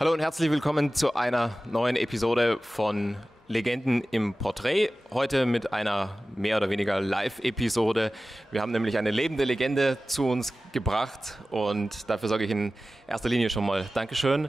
Hallo und herzlich willkommen zu einer neuen Episode von Legenden im Porträt. Heute mit einer mehr oder weniger Live-Episode. Wir haben nämlich eine lebende Legende zu uns gebracht und dafür sage ich in erster Linie schon mal Dankeschön.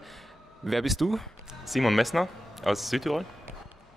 Wer bist du? Simon Messner aus Südtirol.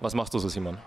Was machst du so, Simon?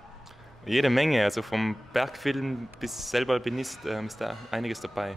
Jede Menge, also vom Bergfilm bis selber Alpinist ähm, ist da einiges dabei.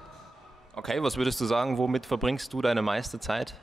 Okay, was würdest du sagen, womit verbringst du deine meiste Zeit?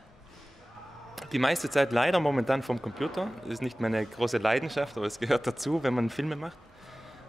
Die meiste Zeit leider momentan vom Computer. Das ist nicht meine große Leidenschaft, aber es gehört dazu, wenn man Filme macht.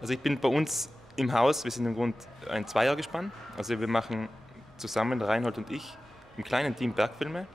Also ich bin bei uns im Haus, wir sind im Grunde ein Zweiergespann. Also wir machen zusammen, Reinhold und ich, im kleinen Team Bergfilme.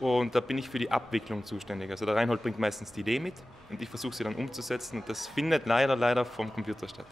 Und da bin ich für die Abwicklung zuständig. Also der Reinhold bringt meistens die Idee mit und ich versuche sie dann umzusetzen. Und das findet leider, leider vom Computer statt.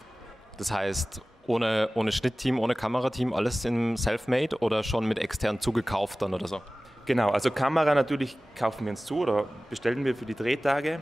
Das heißt, ohne, ohne Schnittteam, ohne Kamerateam, alles im Selfmade oder schon mit extern zugekauft dann oder so? Genau, also Kamera natürlich kaufen wir uns zu oder bestellen wir für die Drehtage.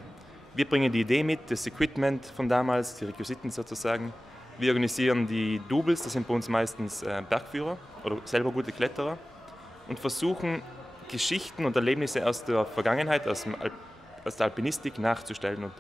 Wir bringen die Idee mit, das Equipment von damals, die Requisiten sozusagen. Wir organisieren die Doubles, das sind bei uns meistens äh, Bergführer oder selber gute Kletterer und versuchen Geschichten und Erlebnisse aus der Vergangenheit, aus, Alp aus der Alpinistik nachzustellen und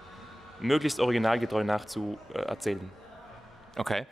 möglichst originalgetreu nachzuerzählen. Okay.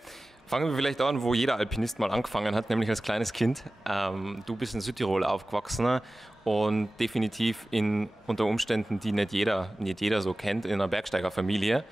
Fangen wir vielleicht an, wo jeder Alpinist mal angefangen hat, nämlich als kleines Kind. Ähm, du bist in Südtirol aufgewachsen und definitiv in, unter Umständen, die nicht jeder, nicht jeder so kennt, in einer Bergsteigerfamilie.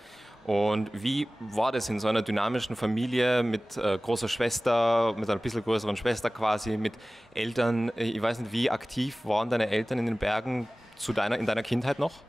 Und wie war das in so einer dynamischen Familie mit äh, großer Schwester, mit einer bisschen größeren Schwester quasi, mit Eltern? Ich weiß nicht, wie aktiv waren deine Eltern in den Bergen zu deiner, in deiner Kindheit noch?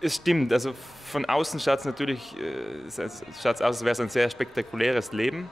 Es stimmt, also von außen schaut es natürlich äh, schaut's aus, als wäre es ein sehr spektakuläres Leben.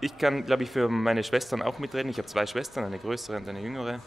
Ich kann, glaube ich, für meine Schwestern auch mitreden. Ich habe zwei Schwestern, eine größere und eine jüngere.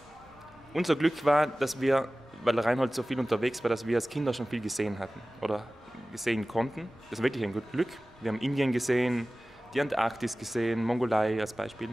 Unser Glück war, dass wir, weil Reinhold so viel unterwegs war, dass wir als Kinder schon viel gesehen hatten oder gesehen konnten. Das ist wirklich ein Glück. Wir haben Indien gesehen, die Antarktis gesehen, Mongolei als Beispiel.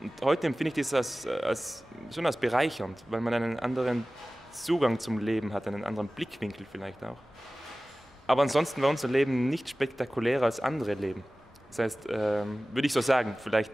Und heute empfinde ich das als, als, schon als bereichernd, weil man einen anderen Zugang zum Leben hat, einen anderen Blickwinkel vielleicht auch. Aber ansonsten war unser Leben nicht spektakulärer als andere Leben. Das heißt, ähm, würde ich so sagen, vielleicht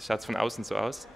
schaut es von außen so aus.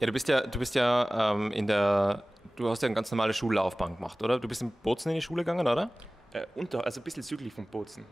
Ja, du bist ja, du bist ja ähm, in der, du hast ja eine ganz normale Schullaufbahn gemacht, oder? Du bist in Bozen in die Schule gegangen, oder? Äh, unter, also ein bisschen südlich von Bozen.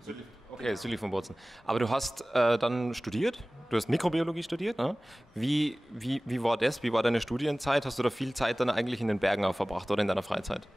Okay, südlich von Bozen. Aber du hast äh, dann studiert, du hast Mikrobiologie studiert. Ne? Wie, wie, wie war das? Wie war deine Studienzeit? Hast du da viel Zeit dann eigentlich in den Bergen auch verbracht oder in deiner Freizeit?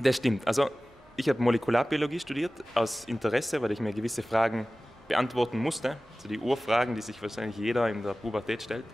Das stimmt. Also ich habe Molekularbiologie studiert aus Interesse, weil ich mir gewisse Fragen beantworten musste. Also die Urfragen, die sich wahrscheinlich jeder in der Pubertät stellt.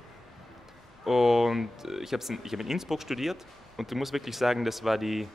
Und äh, ich habe ich hab in Innsbruck studiert und du musst wirklich sagen, das war die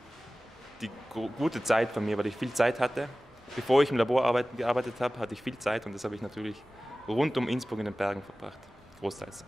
die gute Zeit von mir, weil ich viel Zeit hatte. Bevor ich im Labor gearbeitet habe, hatte ich viel Zeit und das habe ich natürlich rund um Innsbruck in den Bergen verbracht, großteils.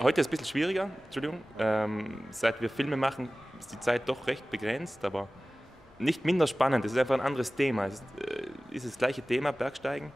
Heute ist es ein bisschen schwieriger, Entschuldigung. Ähm, seit wir Filme machen, ist die Zeit doch recht begrenzt, aber nicht minder spannend. Es ist einfach ein anderes Thema. Es ist, äh, ist das gleiche Thema, Bergsteigen.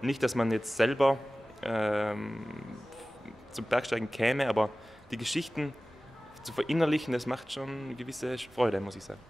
Nicht, dass man jetzt selber ähm, zum Bergsteigen käme, aber die Geschichten zu verinnerlichen, das macht schon eine gewisse Freude, muss ich sagen.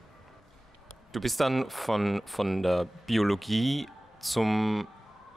Du bist dann von, von der Biologie zum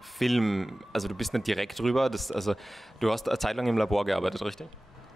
Film, also du bist nicht direkt drüber, das, also du hast eine Zeit lang im Labor gearbeitet, richtig?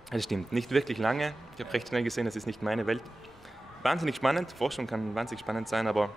Das stimmt, nicht wirklich lange. Ich habe recht schnell gesehen, das ist nicht meine Welt. Wahnsinnig spannend, Forschung kann wahnsinnig spannend sein, aber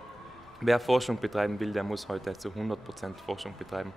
wer Forschung betreiben will, der muss heute zu 100% Forschung betreiben.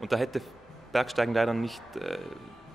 Und da hätte Bergsteigen leider nicht äh,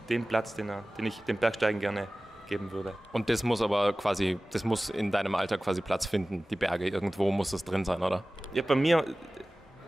den Platz, den, er, den ich dem Bergsteigen gerne geben würde. Und das muss aber quasi, das muss in deinem Alter quasi Platz finden, die Berge. Irgendwo muss das drin sein, oder? Ja, bei mir,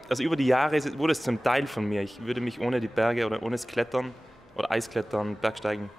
also über die Jahre wurde es zum Teil von mir. Ich würde mich ohne die Berge oder ohne das Klettern oder Eisklettern, Bergsteigen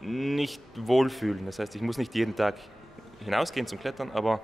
nicht wohlfühlen. Das heißt, ich muss nicht jeden Tag hinausgehen zum Klettern, aber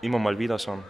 immer mal wieder schon.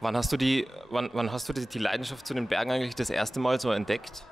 Wann hast du die, wann, wann hast du die, die Leidenschaft zu den Bergen eigentlich das erste Mal so entdeckt?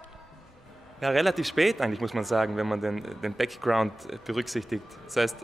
Ja, relativ spät eigentlich, muss man sagen, wenn man den, den Background berücksichtigt. Das heißt,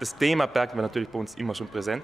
das Thema Berg war natürlich bei uns immer schon präsent.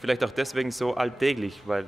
Vielleicht auch deswegen so alltäglich, weil äh,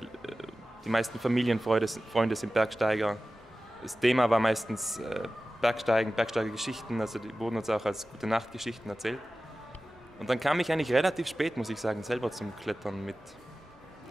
die meisten Familienfreunde Freunde sind Bergsteiger. Das Thema war meistens äh, Bergsteigen, Bergsteigergeschichten, also die wurden uns auch als gute Nachtgeschichten erzählt. Und dann kam ich eigentlich relativ spät, muss ich sagen, selber zum Klettern mit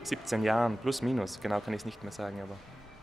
17 Jahren, plus minus. Genau kann ich es nicht mehr sagen, aber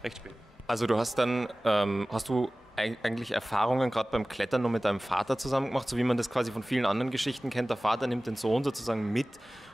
recht spät. Also du hast dann, ähm, hast du eigentlich Erfahrungen gerade beim Klettern nur mit deinem Vater zusammen gemacht, so wie man das quasi von vielen anderen Geschichten kennt? Der Vater nimmt den Sohn sozusagen mit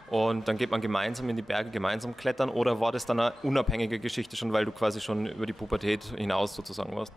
und dann geht man gemeinsam in die Berge, gemeinsam klettern oder war das dann eine unabhängige Geschichte schon, weil du quasi schon über die Pubertät hinaus sozusagen warst?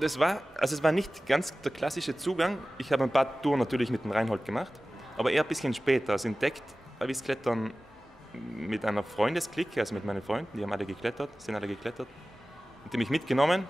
Das war, also es war nicht ganz der klassische Zugang. Ich habe ein paar Touren natürlich mit dem Reinhold gemacht, aber eher ein bisschen später. Also entdeckt habe ich das Klettern mit einer Freundesklicke, also mit meinen Freunden, die haben alle geklettert, sind alle geklettert, und die mich mitgenommen.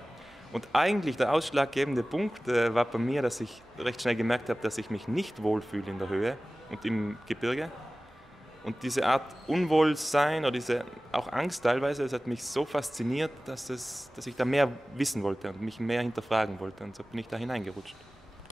Und eigentlich der ausschlaggebende Punkt äh, war bei mir, dass ich recht schnell gemerkt habe, dass ich mich nicht wohlfühle in der Höhe und im Gebirge. Und diese Art Unwohlsein oder diese auch Angst teilweise, das hat mich so fasziniert, dass, es, dass ich da mehr wissen wollte und mich mehr hinterfragen wollte. Und so bin ich da hineingerutscht.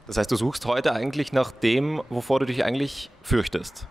Das heißt, du suchst heute eigentlich nach dem, wovor du dich eigentlich fürchtest.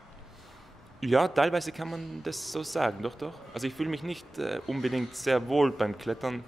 Ja, teilweise kann man das so sagen, doch, doch. Also ich fühle mich nicht äh, unbedingt sehr wohl beim Klettern,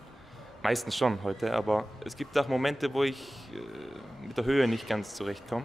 meistens schon heute, aber es gibt auch Momente, wo ich äh, mit der Höhe nicht ganz zurechtkomme.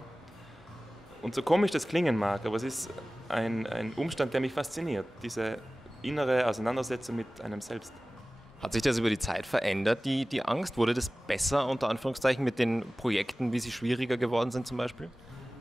Und so komisch das klingen mag, aber es ist ein, ein Umstand, der mich fasziniert, diese innere Auseinandersetzung mit einem selbst. Hat sich das über die Zeit verändert, die, die Angst? Wurde das besser unter Anführungszeichen mit den Projekten, wie sie schwieriger geworden sind zum Beispiel?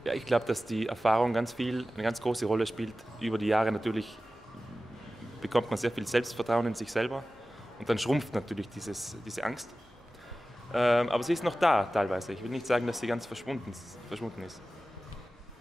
Ja, ich glaube, dass die Erfahrung ganz viel, eine ganz große Rolle spielt. Über die Jahre natürlich bekommt man sehr viel Selbstvertrauen in sich selber und dann schrumpft natürlich dieses, diese Angst. Ähm, aber sie ist noch da teilweise. Ich will nicht sagen, dass sie ganz verschwunden, verschwunden ist.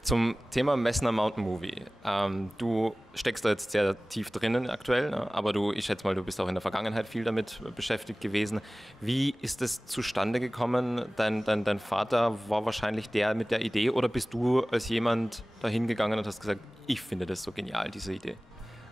Zum Thema Messner Mountain Movie. Ähm, du steckst da jetzt sehr tief drinnen aktuell, ne? aber du, ich schätze mal, du bist auch in der Vergangenheit viel damit beschäftigt gewesen. Wie ist es zustande gekommen? Dein, dein, dein Vater war wahrscheinlich der mit der Idee oder bist du als jemand dahin gegangen und hast gesagt, ich finde das so genial, diese Idee?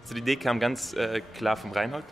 Also die Idee kam ganz äh, klar vom Reinhold.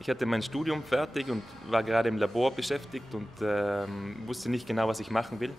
Ich hatte mein Studium fertig und war gerade im Labor beschäftigt und ähm, wusste nicht genau, was ich machen will.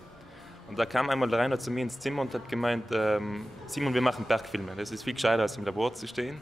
Und da kam einmal der Rainer zu mir ins Zimmer und hat gemeint, ähm, Simon, wir machen Bergfilme. Das ist viel gescheiter, als im Labor zu stehen.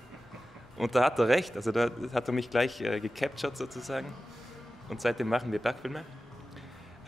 Und da hat er recht, also da hat er mich gleich äh, gecaptured sozusagen. Und seitdem machen wir Bergfilme.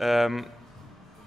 Ähm,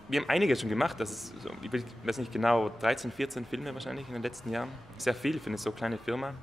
wir haben einige schon gemacht, das ist, ich weiß nicht genau, 13, 14 Filme wahrscheinlich in den letzten Jahren. Sehr viel für eine so kleine Firma.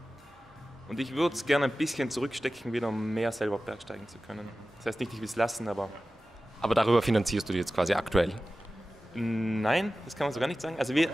Und ich würde es gerne ein bisschen zurückstecken, wieder um mehr selber bergsteigen zu können. Das heißt nicht, ich will es lassen, aber... Aber darüber finanzierst du die jetzt quasi aktuell? Nein, das kann man so gar nicht sagen. Also wir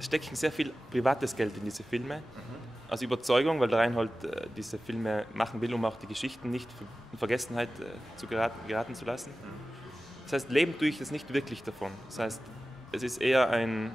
stecken sehr viel privates Geld in diese Filme. Mhm. Aus Überzeugung, weil der Reinhold äh, diese Filme machen will, um auch die Geschichten nicht in Vergessenheit äh, zu geraten, geraten, zu lassen. Mhm. Das heißt, leben tue ich das nicht wirklich davon. Das heißt, es ist eher ein,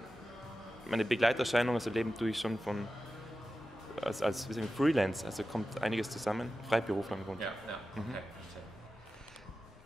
meine Begleiterscheinung, also leben tue ich schon von als, als wir Freelance, also kommt einiges zusammen, Freiberufler im Grunde. Ja, ja. Mhm. Okay.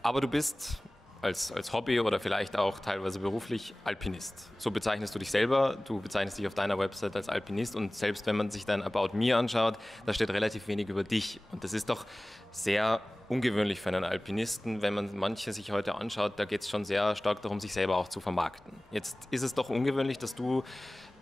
Aber du bist als, als Hobby oder vielleicht auch teilweise beruflich Alpinist. So bezeichnest du dich selber, du bezeichnest dich auf deiner Website als Alpinist und selbst wenn man sich dein About Me anschaut, da steht relativ wenig über dich. Und das ist doch sehr ungewöhnlich für einen Alpinisten, wenn man manche sich heute anschaut, da geht es schon sehr stark darum, sich selber auch zu vermarkten. Jetzt ist es doch ungewöhnlich, dass du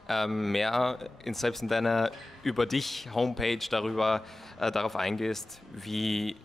ähm, mehr selbst in deiner über dich Homepage darüber äh, darauf eingehst, wie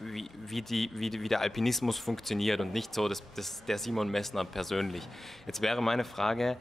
wie, wie, die, wie, wie der Alpinismus funktioniert und nicht so das, das, der Simon Messner persönlich. Jetzt wäre meine Frage,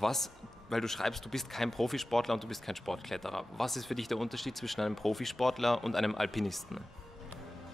was, weil du schreibst, du bist kein Profisportler und du bist kein Sportkletterer. Was ist für dich der Unterschied zwischen einem Profisportler und einem Alpinisten?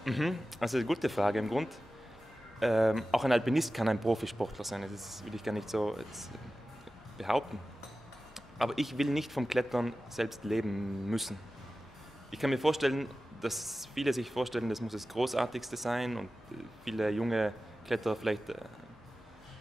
Mhm. Also eine gute Frage. Im Grund, ähm, auch ein Alpinist kann ein Profisportler sein. Das will ich gar nicht so behaupten. Aber ich will nicht vom Klettern selbst leben müssen. Ich kann mir vorstellen, dass viele sich vorstellen, das muss das Großartigste sein und viele junge Kletterer vielleicht äh,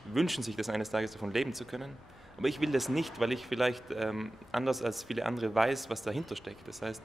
wünschen sich das eines Tages davon leben zu können. Aber ich will das nicht, weil ich vielleicht ähm, anders als viele andere weiß, was dahinter steckt. Das heißt,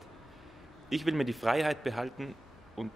ich will mir die Freiheit behalten, und,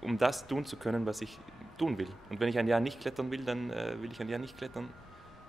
um das tun zu können, was ich tun will. Und wenn ich ein Jahr nicht klettern will, dann äh, will ich ein Jahr nicht klettern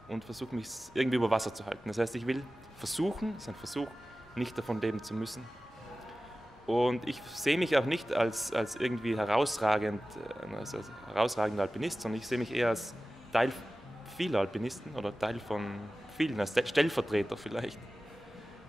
und versuche mich irgendwie über Wasser zu halten. Das heißt, ich will versuchen, es ist ein Versuch, nicht davon leben zu müssen, und ich sehe mich auch nicht als, als irgendwie herausragend, also als herausragender Alpinist, sondern ich sehe mich eher als Teil vieler Alpinisten oder Teil von vielen, als Stellvertreter vielleicht,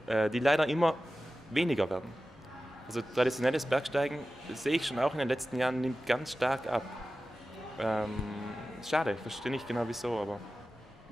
äh, die leider immer weniger werden. Also traditionelles Bergsteigen sehe ich schon auch in den letzten Jahren nimmt ganz stark ab. Ähm, schade, verstehe nicht genau wieso, aber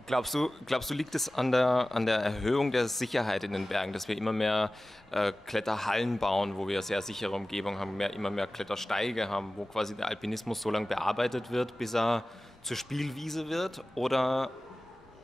Glaubst du, glaubst du, liegt es an der, an der Erhöhung der Sicherheit in den Bergen, dass wir immer mehr äh, Kletterhallen bauen, wo wir sehr sichere Umgebung haben, mehr, immer mehr Klettersteige haben, wo quasi der Alpinismus so lange bearbeitet wird, bis er zur Spielwiese wird oder,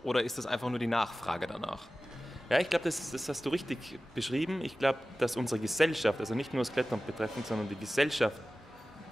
oder ist das einfach nur die Nachfrage danach? Ja, ich glaube, das, das, hast du richtig beschrieben. Ich glaube, dass unsere Gesellschaft, also nicht nur das Klettern betreffend, sondern die Gesellschaft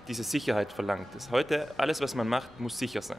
diese Sicherheit verlangt. Das heute, alles, was man macht, muss sicher sein.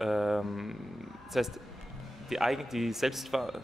Ähm, das heißt, die, Eigen, die, Selbstver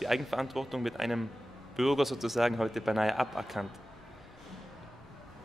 die Eigenverantwortung wird einem Bürger sozusagen heute beinahe aberkannt.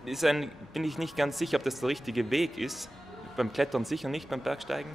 Ist ein, bin ich nicht ganz sicher, ob das der richtige Weg ist. Beim Klettern sicher nicht, beim Bergsteigen.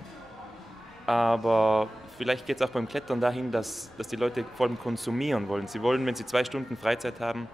Aber vielleicht geht es auch beim Klettern dahin, dass, dass die Leute vor allem konsumieren wollen. Sie wollen, wenn sie zwei Stunden Freizeit haben,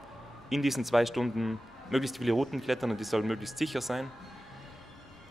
in diesen zwei Stunden möglichst viele Routen klettern und die sollen möglichst sicher sein.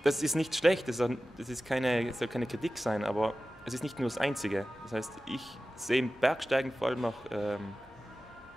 Das ist nicht schlecht, das, ist keine, soll keine Kritik sein, aber es ist nicht nur das Einzige. Das heißt, ich sehe im Bergsteigen vor allem auch ähm,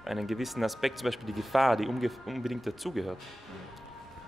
einen gewissen Aspekt, zum Beispiel die Gefahr, die unbedingt dazugehört.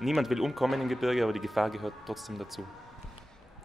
Niemand will umkommen im Gebirge, aber die Gefahr gehört trotzdem dazu.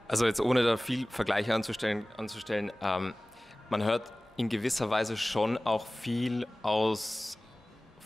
Also jetzt ohne da viel Vergleiche anzustellen, anzustellen ähm, man hört in gewisser Weise schon auch viel aus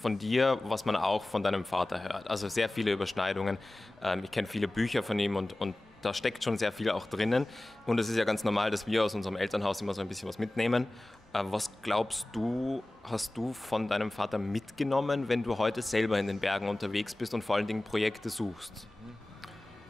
von dir, was man auch von deinem Vater hört. Also sehr viele Überschneidungen. Ähm, ich kenne viele Bücher von ihm und, und da steckt schon sehr viel auch drinnen. Und es ist ja ganz normal, dass wir aus unserem Elternhaus immer so ein bisschen was mitnehmen. Äh, was glaubst du, hast du von deinem Vater mitgenommen, wenn du heute selber in den Bergen unterwegs bist und vor allen Dingen Projekte suchst?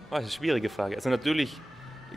Oh, das ist eine schwierige Frage. Also natürlich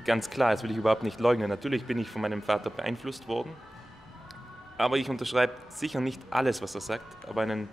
ganz klar, das will ich überhaupt nicht leugnen. Natürlich bin ich von meinem Vater beeinflusst worden. Aber ich unterschreibe sicher nicht alles, was er sagt. Aber einen,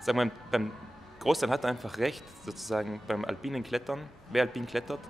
sagen wir, beim Großteil hat er einfach recht, sozusagen beim alpinen Klettern. Wer alpin klettert,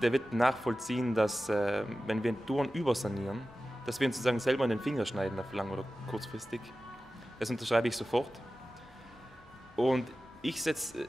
der wird nachvollziehen, dass äh, wenn wir Touren übersanieren, dass wir uns sozusagen selber in den Finger schneiden, auf lang oder kurzfristig. Das unterschreibe ich sofort. Und ich setze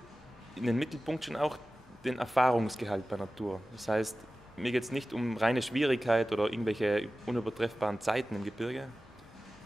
in den Mittelpunkt schon auch den Erfahrungsgehalt bei Natur. Das heißt, mir geht es nicht um reine Schwierigkeit oder irgendwelche unübertreffbaren Zeiten im Gebirge,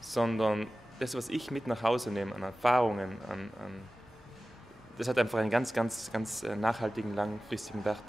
sondern das, was ich mit nach Hause nehme an Erfahrungen, an, an das hat einfach einen ganz, ganz, ganz äh, nachhaltigen, langfristigen Wert.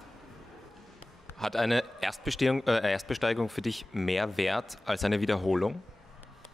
Hat eine Erstbesteigung, äh, Erstbesteigung für dich mehr Wert als eine Wiederholung?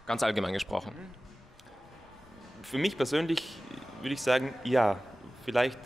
Ganz allgemein gesprochen. Für mich persönlich würde ich sagen, ja. Vielleicht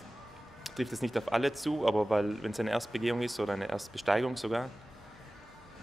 trifft es nicht auf alle zu, aber weil, wenn es eine Erstbegehung ist oder eine Erstbesteigung sogar,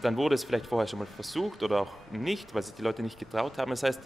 dann wurde es vielleicht vorher schon mal versucht oder auch nicht, weil sich die Leute nicht getraut haben. Das heißt,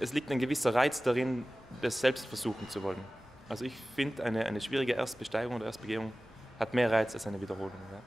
es liegt ein gewisser Reiz darin, das selbst versuchen zu wollen. Also ich finde, eine, eine schwierige Erstbesteigung oder Erstbegehung hat mehr Reiz als eine Wiederholung. Ja.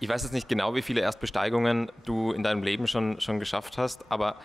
Ich weiß jetzt nicht genau, wie viele Erstbesteigungen du in deinem Leben schon, schon geschafft hast, aber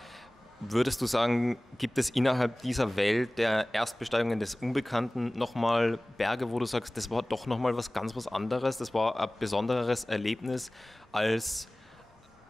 Würdest du sagen, gibt es innerhalb dieser Welt der Erstbesteigungen des Unbekannten nochmal Berge, wo du sagst, das war doch nochmal was ganz was anderes, das war ein besonderes Erlebnis als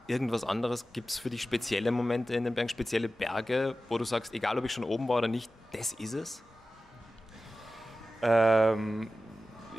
irgendwas anderes? Gibt es für dich spezielle Momente in den Bergen, spezielle Berge, wo du sagst, egal ob ich schon oben war oder nicht, das ist es? Ähm,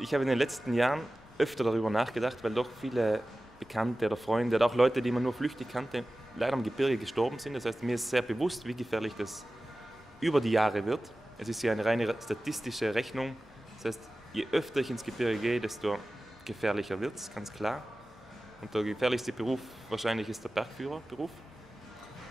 ich habe in den letzten Jahren öfter darüber nachgedacht, weil doch viele Bekannte oder Freunde oder auch Leute, die man nur flüchtig kannte, leider am Gebirge gestorben sind. Das heißt, mir ist sehr bewusst, wie gefährlich das über die Jahre wird. Es ist ja eine reine statistische Rechnung. Das heißt, je öfter ich ins Gebirge gehe, desto gefährlicher wird es, ganz klar. Und der gefährlichste Beruf wahrscheinlich ist der Bergführerberuf.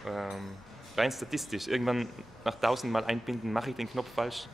Ähm, rein statistisch. Irgendwann nach tausendmal einbinden, mache ich den Knopf falsch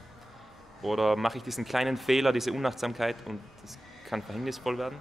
oder mache ich diesen kleinen Fehler, diese Unachtsamkeit und das kann verhängnisvoll werden.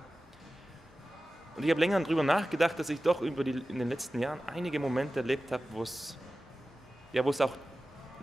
Und ich habe länger darüber nachgedacht, dass ich doch über die, in den letzten Jahren einige Momente erlebt habe, wo es ja, auch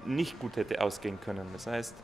nicht gut hätte ausgehen können. Das heißt,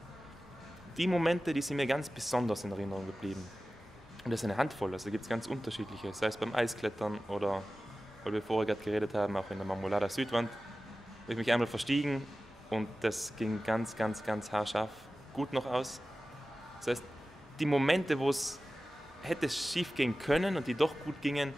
die Momente, die sind mir ganz besonders in Erinnerung geblieben. Und das ist eine Handvoll, also gibt es ganz unterschiedliche, sei es beim Eisklettern oder, weil wir vorher gerade geredet haben, auch in der Marmolada Südwand. Habe ich mich einmal verstiegen und das ging ganz, ganz, ganz haarscharf gut noch aus. Das heißt, die Momente, wo es hätte schief gehen können und die doch gut gingen,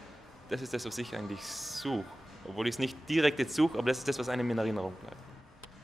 das ist das, was ich eigentlich suche. Obwohl ich es nicht direkt jetzt suche, aber das ist das, was einem in Erinnerung bleibt.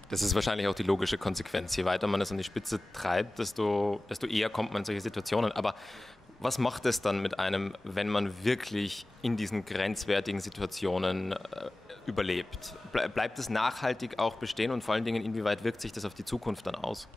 Das ist wahrscheinlich auch die logische Konsequenz. Je weiter man es an die Spitze treibt, desto, desto eher kommt man in solche Situationen. Aber was macht es dann mit einem, wenn man wirklich in diesen grenzwertigen Situationen äh, überlebt? Bleibt es nachhaltig auch bestehen und vor allen Dingen, inwieweit wirkt sich das auf die Zukunft dann aus?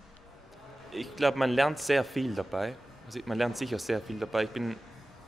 Ich glaube, man lernt sehr viel dabei. Also man lernt sicher sehr viel dabei. Ich bin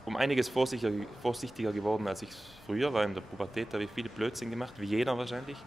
um einiges vorsichtiger, vorsichtiger geworden, als ich früher war. In der Pubertät habe ich viele Blödsinn gemacht, wie jeder wahrscheinlich.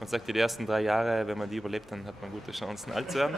Man sagt, die ersten drei Jahre, wenn man die überlebt, dann hat man gute Chancen, alt zu werden.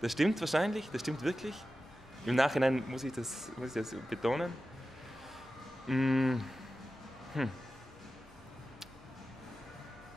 Das stimmt wahrscheinlich, das stimmt wirklich. Im Nachhinein muss ich das, muss ich das betonen. Mm, hm.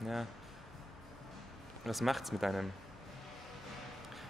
Ja. Was macht's mit einem?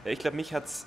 Ja, ich glaube, mich hat's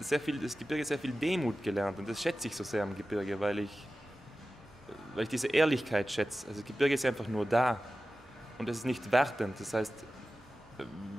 sehr viel, das Gebirge sehr viel Demut gelernt und das schätze ich so sehr am Gebirge, weil ich, weil ich diese Ehrlichkeit schätze. Also das Gebirge ist einfach nur da und es ist nicht wertend. Das heißt,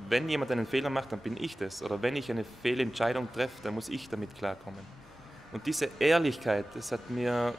wenn jemand einen Fehler macht, dann bin ich das. Oder wenn ich eine Fehlentscheidung treffe, dann muss ich damit klarkommen. Und diese Ehrlichkeit, das hat mir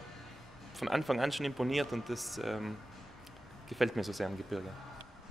von Anfang an schon imponiert und das ähm, gefällt mir so sehr am Gebirge.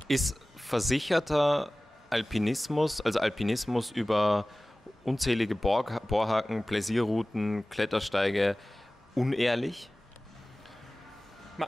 Ist versicherter Alpinismus, also Alpinismus über unzählige Bohrhaken, Pläsierrouten, Klettersteige, unehrlich?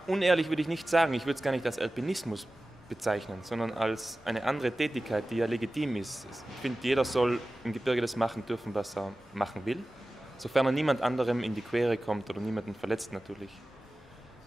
unehrlich würde ich nicht sagen. Ich würde es gar nicht als Alpinismus bezeichnen, sondern als eine andere Tätigkeit, die ja legitim ist. Ich finde, jeder soll im Gebirge das machen dürfen, was er machen will, sofern er niemand anderem in die Quere kommt oder niemanden verletzt natürlich.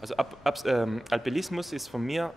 Also Ab, Ab, ähm, Alpinismus ist von mir,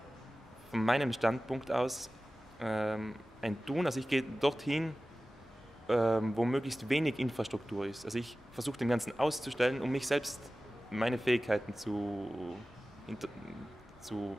von meinem Standpunkt aus, ähm, ein Tun. Also ich gehe dorthin, ähm, wo möglichst wenig Infrastruktur ist. Also ich versuche den Ganzen auszustellen, um mich selbst, meine Fähigkeiten zu, zu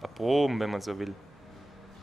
erproben, wenn man so will.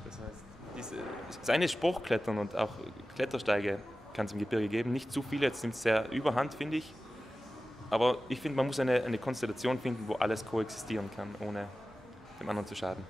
Das heißt, diese, seine Spruchklettern und auch Klettersteige kann es im Gebirge geben. Nicht zu viele, jetzt sind es sehr überhand, finde ich. Aber ich finde, man muss eine, eine Konstellation finden, wo alles koexistieren kann, ohne dem anderen zu schaden.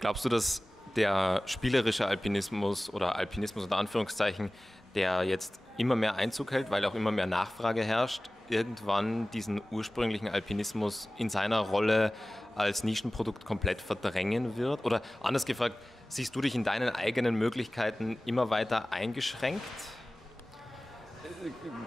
Glaubst du, dass der spielerische Alpinismus oder Alpinismus unter Anführungszeichen, der jetzt immer mehr Einzug hält, weil auch immer mehr Nachfrage herrscht, irgendwann diesen ursprünglichen Alpinismus in seiner Rolle als Nischenprodukt komplett verdrängen wird? Oder anders gefragt, siehst du dich in deinen eigenen Möglichkeiten immer weiter eingeschränkt?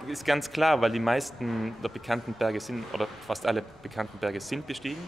Ist ganz klar, weil die meisten der bekannten Berge sind, oder fast alle bekannten Berge sind bestiegen.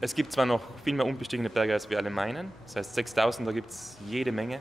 Es gibt zwar noch viel mehr unbestiegene Berge, als wir alle meinen. Das heißt, 6000, da gibt es jede Menge.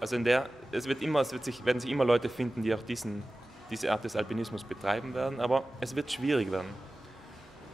Also in der, es, wird immer, es wird sich, werden sich immer Leute finden, die auch diesen, diese Art des Alpinismus betreiben werden, aber es wird schwierig werden.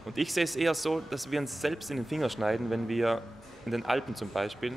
Und ich sehe es eher so, dass wir uns selbst in den Finger schneiden, wenn wir in den Alpen zum Beispiel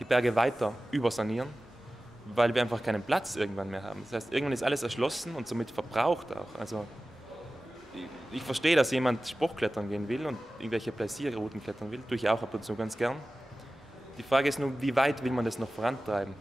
die Berge weiter übersanieren, weil wir einfach keinen Platz irgendwann mehr haben. Das heißt, irgendwann ist alles erschlossen und somit verbraucht auch. Also ich verstehe, dass jemand Sportklettern gehen will und irgendwelche Plaisierrouten klettern will, tue ich auch ab und zu ganz gern. Die Frage ist nur, wie weit will man das noch vorantreiben?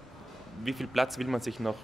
Wie viel Platz will man sich noch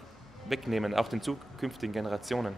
wegnehmen, auch den zukünftigen Generationen?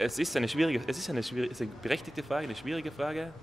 Es ist eine schwierige, es ist eine, schwierige, ist eine berechtigte Frage, eine schwierige Frage.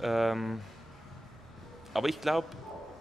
Ähm, aber ich glaube,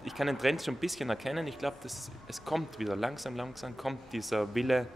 ich kann den Trend schon ein bisschen erkennen. Ich glaube, es kommt wieder langsam, langsam kommt dieser Wille,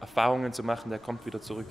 Erfahrungen zu machen, der kommt wieder zurück.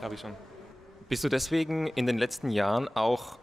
Glaube ich schon. Bist du deswegen in den letzten Jahren auch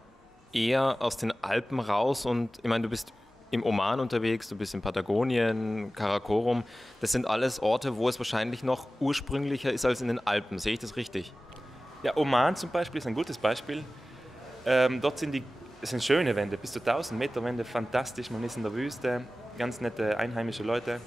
eher aus den Alpen raus und ich meine, du bist im Oman unterwegs, du bist in Patagonien, Karakorum. Das sind alles Orte, wo es wahrscheinlich noch ursprünglicher ist als in den Alpen. Sehe ich das richtig? Ja, Oman zum Beispiel ist ein gutes Beispiel. Ähm, dort sind die sind schöne Wände, bis zu 1000 Meter Wände, fantastisch. Man ist in der Wüste, ganz nette einheimische Leute.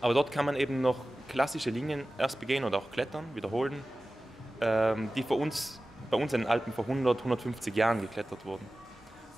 Aber dort kann man eben noch klassische Linien erst begehen oder auch klettern, wiederholen ähm, die für uns, bei uns in den Alpen vor 100, 150 Jahren geklettert wurden.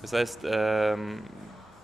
Das heißt, ähm,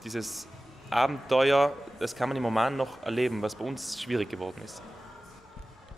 dieses Abenteuer, das kann man im Oman noch erleben, was bei uns schwierig geworden ist.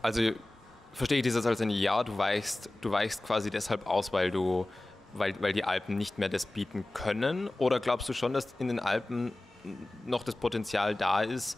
Also verstehe ich das als ein Ja, du weichst, du weichst quasi deshalb aus, weil du weil, weil die Alpen nicht mehr das bieten können? Oder glaubst du schon, dass in den Alpen noch das Potenzial da ist,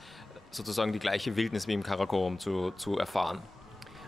sozusagen die gleiche Wildnis wie im Karakorum zu, zu erfahren?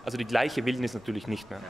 Also die gleiche Wildnis natürlich nicht mehr.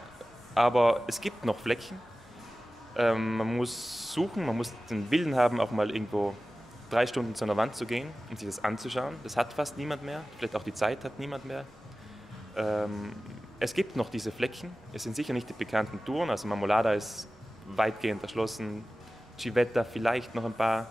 Aber es gibt noch Flecken. Ähm, man muss suchen, man muss den Willen haben, auch mal irgendwo drei Stunden zu einer Wand zu gehen und sich das anzuschauen. Das hat fast niemand mehr. Vielleicht auch die Zeit hat niemand mehr. Ähm, es gibt noch diese Flecken. Es sind sicher nicht die bekannten Touren. Also Marmolada ist weitgehend erschlossen. Civetta vielleicht noch ein paar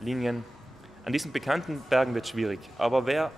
Linien. An diesen bekannten Bergen wird es schwierig. Aber wer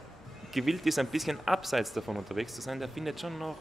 gewillt ist, ein bisschen abseits davon unterwegs zu sein, der findet schon noch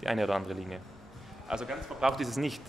die eine oder andere Linie. Also ganz verbraucht ist es nicht.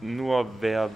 Nur wer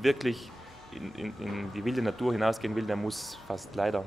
wirklich in, in, in die wilde Natur hinausgehen will, der muss fast leider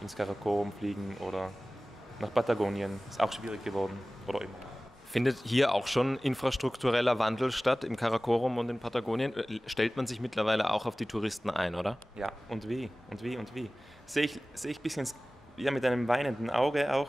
ins Karakorum fliegen oder nach Patagonien. Ist auch schwierig geworden. Oder eben. Findet hier auch schon infrastruktureller Wandel statt im Karakorum und in Patagonien? Äh, stellt man sich mittlerweile auch auf die Touristen ein, oder? Ja, und wie, und wie, und wie. Sehe ich, sehe ich ein bisschen ja, mit einem weinenden Auge auch.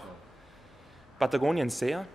Patagonien sehr.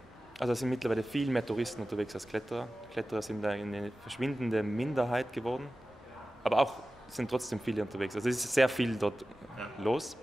Also es sind mittlerweile viel mehr Touristen unterwegs als Kletterer. Kletterer sind eine verschwindende Minderheit geworden, aber auch sind trotzdem viele unterwegs. Also es ist sehr viel dort ja. los.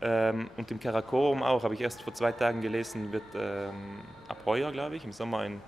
Ähm, und im Karakorum auch, habe ich erst vor zwei Tagen gelesen, wird ähm, ab heuer, glaube ich, im Sommer ein,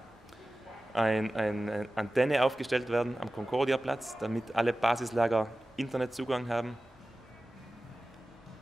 ein, ein, eine Antenne aufgestellt werden am Concordia-Platz, damit alle Basislager Internetzugang haben.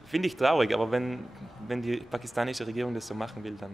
Finde ich traurig, aber wenn, wenn die pakistanische Regierung das so machen will, dann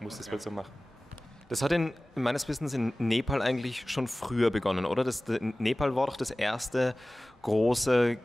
muss das wohl so machen. Das hat in, meines Wissens in Nepal eigentlich schon früher begonnen, oder? Das, Nepal war doch das erste große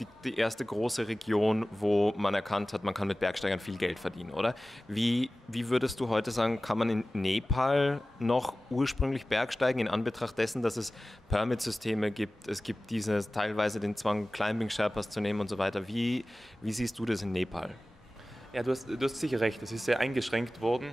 die, die, erste große Region, wo man erkannt hat, man kann mit Bergsteigern viel Geld verdienen, oder? Wie, wie würdest du heute sagen, kann man in Nepal noch ursprünglich Bergsteigen in Anbetracht dessen, dass es Permit-Systeme gibt, es gibt diese, teilweise den Zwang, Climbing-Sherpas zu nehmen und so weiter. Wie, wie siehst du das in Nepal? Ja, du hast, du hast sicher recht, es ist sehr eingeschränkt worden.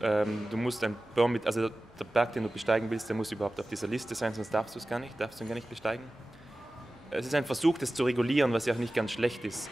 Ähm, du musst ein Permit, also der Berg, den du besteigen willst, der muss überhaupt auf dieser Liste sein, sonst darfst du es gar nicht, darfst du ihn gar nicht besteigen es ist ein Versuch, das zu regulieren, was ja auch nicht ganz schlecht ist.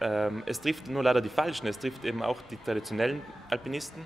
Ähm, es trifft nur leider die Falschen, es trifft eben auch die traditionellen Alpinisten,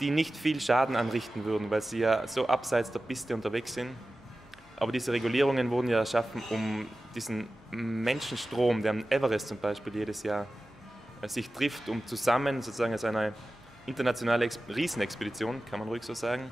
die nicht viel Schaden anrichten würden, weil sie ja so abseits der Piste unterwegs sind. Aber diese Regulierungen wurden ja erschaffen, um diesen Menschenstrom, der am Everest zum Beispiel jedes Jahr äh, sich trifft, um zusammen sozusagen als eine internationale Riesenexpedition, kann man ruhig so sagen,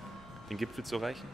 den Gipfel zu erreichen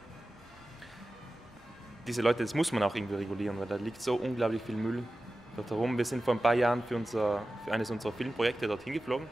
diese Leute, das muss man auch irgendwie regulieren, weil da liegt so unglaublich viel Müll dort herum. Wir sind vor ein paar Jahren für, unser, für eines unserer Filmprojekte dorthin geflogen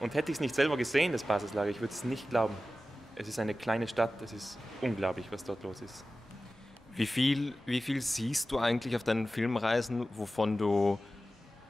und hätte ich es nicht selber gesehen, das Basislager, ich würde es nicht glauben. Es ist eine kleine Stadt, es ist unglaublich, was dort los ist. Wie viel, wie viel siehst du eigentlich auf deinen Filmreisen, wovon du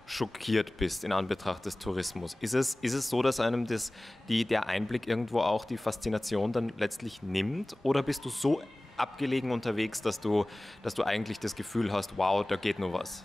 schockiert bist in Anbetracht des Tourismus? Ist es, ist es so, dass einem das, die, der Einblick irgendwo auch die Faszination dann letztlich nimmt? Oder bist du so abgelegen unterwegs, dass du, dass du eigentlich das Gefühl hast, wow, da geht nur was?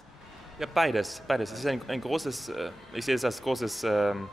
Ja, beides. beides. Es ist ein, ein großes, äh, ich sehe es als, großes, ähm,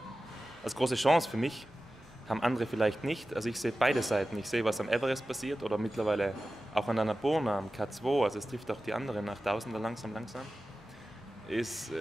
als große Chance für mich, haben andere vielleicht nicht. Also ich sehe beide Seiten. Ich sehe, was am Everest passiert oder mittlerweile auch an Annapurna, am K2, also es trifft auch die anderen nach Tausender langsam, langsam. Ist, äh,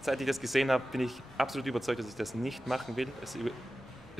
seit ich das gesehen habe, bin ich absolut überzeugt, dass ich das nicht machen will. Es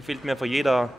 fehlt mir vor jeder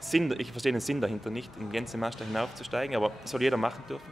Sinn, ich verstehe den Sinn dahinter nicht, in Gänsemarsch da hinaufzusteigen, aber das soll jeder machen dürfen.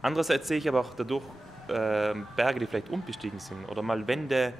Andererseits sehe ich aber auch dadurch äh, Berge, die vielleicht unbestiegen sind oder mal Wände,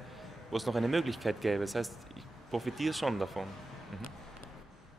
wo es noch eine Möglichkeit gäbe. Das heißt, ich profitiere schon davon. Mhm.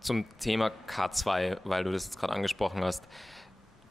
Zum Thema K2, weil du das jetzt gerade angesprochen hast.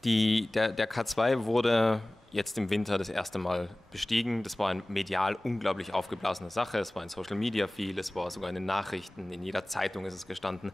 Die, der, der K2 wurde jetzt im Winter das erste Mal bestiegen. Das war eine medial unglaublich aufgeblasene Sache. Es war in Social Media viel, es war sogar in den Nachrichten, in jeder Zeitung ist es gestanden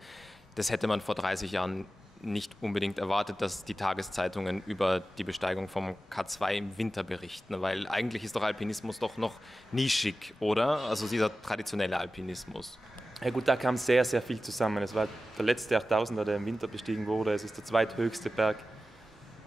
das hätte man vor 30 Jahren nicht unbedingt erwartet, dass die Tageszeitungen über die Besteigung vom K2 im Winter berichten, weil eigentlich ist doch Alpinismus doch noch nischig, oder? Also dieser traditionelle Alpinismus. Ja gut, da kam sehr, sehr viel zusammen. Es war der letzte 8000er, der im Winter bestiegen wurde. Es ist der zweithöchste Berg.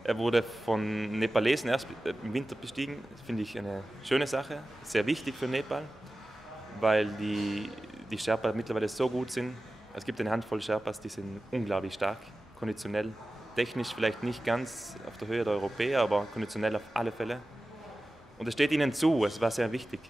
Er wurde von Nepalesen erst im Winter bestiegen. Das finde ich eine schöne Sache, sehr wichtig für Nepal, weil die, die Sherpa mittlerweile so gut sind, es gibt eine Handvoll Sherpas, die sind unglaublich stark, konditionell. Technisch vielleicht nicht ganz auf der Höhe der Europäer, aber konditionell auf alle Fälle. Und es steht ihnen zu, es war sehr wichtig.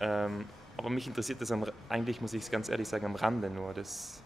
Ähm, aber mich interessiert das am, eigentlich, muss ich es ganz ehrlich sagen, am Rande nur. Das, äh,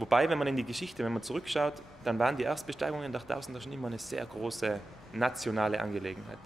wobei, wenn man in die Geschichte, wenn man zurückschaut, dann waren die Erstbesteigungen nach Tausender schon immer eine sehr große nationale Angelegenheit.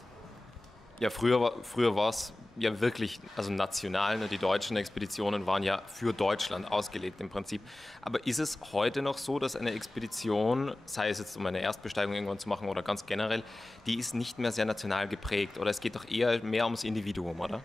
Ja, früher war, früher war es ja wirklich, also national, ne? die deutschen Expeditionen waren ja für Deutschland ausgelegt im Prinzip. Aber ist es heute noch so, dass eine Expedition, sei es jetzt um eine Erstbesteigung irgendwann zu machen oder ganz generell, die ist nicht mehr sehr national geprägt oder es geht doch eher mehr ums Individuum, oder?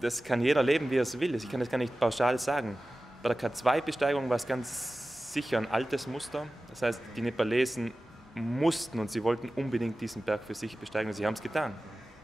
Das kann jeder leben, wie er es will. Ich kann das gar nicht pauschal sagen. Bei der K2-Besteigung war es ganz sicher ein altes Muster. Das heißt, die Nepalesen mussten und sie wollten unbedingt diesen Berg für sich besteigen und sie haben es getan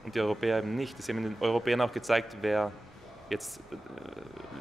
und die Europäer eben nicht. Das haben den Europäern auch gezeigt, wer jetzt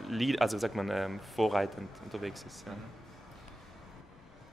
äh, also sagt man, ähm, vorreitend unterwegs ist. Ja.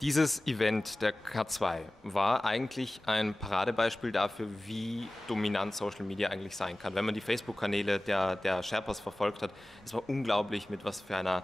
Dieses Event der K2 war eigentlich ein Paradebeispiel dafür, wie dominant Social Media eigentlich sein kann. Wenn man die Facebook-Kanäle der, der Sherpas verfolgt hat, es war unglaublich, mit was für einer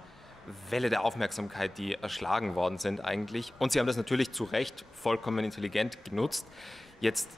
Welle der Aufmerksamkeit die erschlagen worden sind eigentlich. Und sie haben das natürlich zu Recht vollkommen intelligent genutzt. Jetzt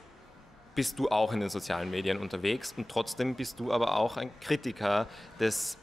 bist du auch in den sozialen Medien unterwegs und trotzdem bist du aber auch ein Kritiker des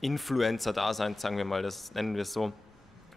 Influencer-Dasein, sagen wir mal, das nennen wir es so.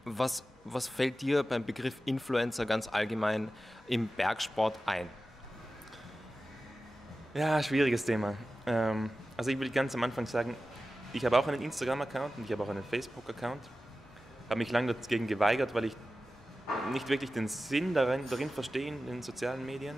Was, was fällt dir beim Begriff Influencer ganz allgemein im Bergsport ein? Ja, schwieriges Thema. Ähm, also ich will ganz am Anfang sagen, ich habe auch einen Instagram-Account und ich habe auch einen Facebook-Account. Habe mich lange dagegen geweigert, weil ich nicht wirklich den Sinn darin, darin verstehe in den sozialen Medien.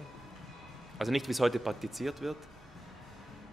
Also nicht, wie es heute praktiziert wird.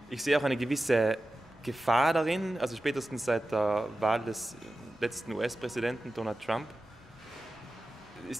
Ich sehe auch eine gewisse Gefahr darin, also spätestens seit der Wahl des letzten US-Präsidenten Donald Trump,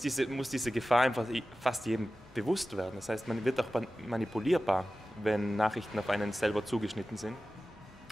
diese, muss diese Gefahr einfach fast jedem bewusst werden. Das heißt, man wird auch manipulierbar, wenn Nachrichten auf einen selber zugeschnitten sind.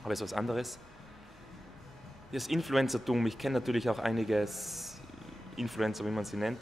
Aber es ist was anderes. Das Influencertum, ich kenne natürlich auch einige Influencer, wie man sie nennt,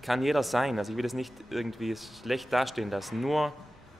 kann jeder sein. Also ich will das nicht irgendwie schlecht dastehen lassen. Nur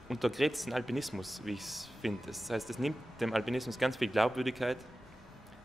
untergräbt den Alpinismus, wie ich es finde. Das heißt, es nimmt dem Alpinismus ganz viel Glaubwürdigkeit,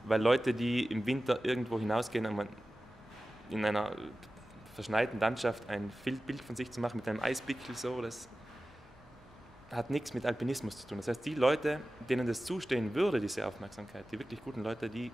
weil Leute, die im Winter irgendwo hinausgehen, in einer verschneiten Landschaft ein Bild von sich zu machen mit einem Eispickel, so, das hat nichts mit Alpinismus zu tun. Das heißt, die Leute, denen das zustehen würde, diese Aufmerksamkeit, die wirklich guten Leute, die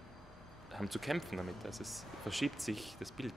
haben zu kämpfen damit. Also es verschiebt sich das Bild.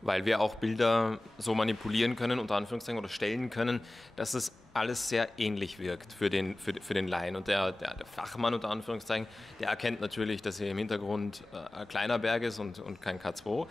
Weil wir auch Bilder so manipulieren können, unter Anführungszeichen, oder stellen können, dass es alles sehr ähnlich wirkt für den, für, für den Laien. Und der, der, der Fachmann, unter Anführungszeichen, der erkennt natürlich, dass hier im Hintergrund äh, ein kleiner Berg ist und, und kein K2.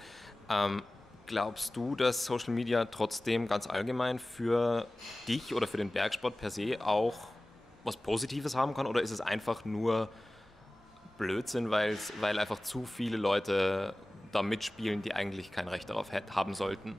Ähm, glaubst du, dass Social Media trotzdem ganz allgemein für dich oder für den Bergsport per se auch was Positives haben kann? Oder ist es einfach nur Blödsinn, weil einfach zu viele Leute da mitspielen, die eigentlich kein Recht darauf haben sollten?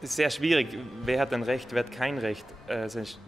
Ist sehr schwierig. Wer hat ein Recht, wer hat kein Recht? Äh, das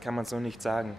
kann man so nicht sagen.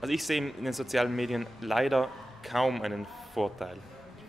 Also ich sehe in den sozialen Medien leider kaum einen Vorteil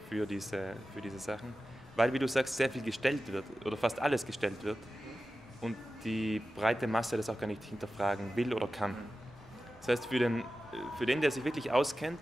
für diese, für diese Sachen, weil, wie du sagst, sehr viel gestellt wird oder fast alles gestellt wird und die breite Masse das auch gar nicht hinterfragen will oder kann. Das heißt, für den, für den der sich wirklich auskennt,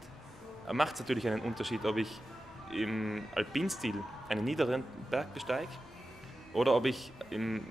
macht es natürlich einen Unterschied, ob ich im Alpinstil einen niederen Berg besteige oder ob ich im,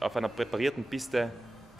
auf einer präparierten Piste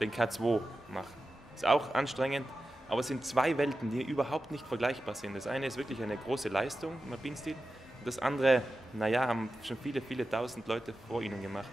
den K2 mache. Ist auch anstrengend, aber es sind zwei Welten, die überhaupt nicht vergleichbar sind. Das eine ist wirklich eine große Leistung im Alpinstil das andere, naja, haben schon viele, viele tausend Leute vor ihnen gemacht.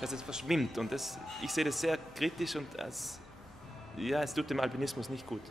Dass es verschwimmt und das, ich sehe das sehr kritisch und als, ja, es tut dem Alpinismus nicht gut.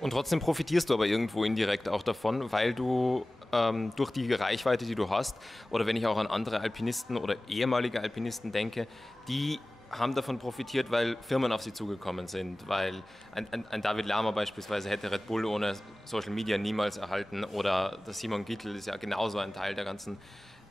Und trotzdem profitierst du aber irgendwo indirekt auch davon, weil du ähm, durch die Reichweite, die du hast, oder wenn ich auch an andere Alpinisten oder ehemalige Alpinisten denke, die haben davon profitiert, weil Firmen auf sie zugekommen sind, weil ein, ein, ein, David Lama beispielsweise hätte Red Bull ohne Social Media niemals erhalten oder der Simon Gittel ist ja genauso ein Teil der ganzen,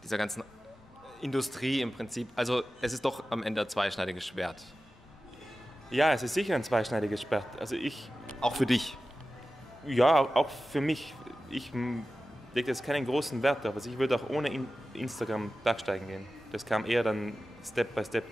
dieser ganzen Industrie im Prinzip. Also es ist doch am Ende ein zweischneidiges Schwert. Ja, es ist sicher ein zweischneidiges Schwert. Also ich... Auch für dich? Ja, auch für mich. Ich lege jetzt keinen großen Wert darauf. Also ich würde auch ohne Instagram Bergsteigen gehen. Das kam eher dann Step by Step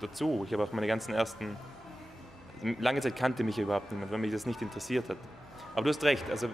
dazu. Ich habe auch meine ganzen ersten. Lange Zeit kannte mich überhaupt niemand, weil mich das nicht interessiert hat. Aber du hast recht, also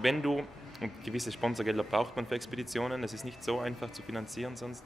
wenn du, und gewisse Sponsorgelder braucht man für Expeditionen, es ist nicht so einfach zu finanzieren sonst.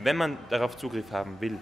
Wenn man darauf Zugriff haben will,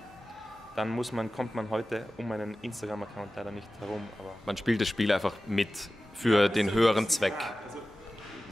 dann muss man, kommt man heute um einen Instagram-Account leider nicht herum. Aber man spielt das Spiel einfach mit für den höheren Zweck.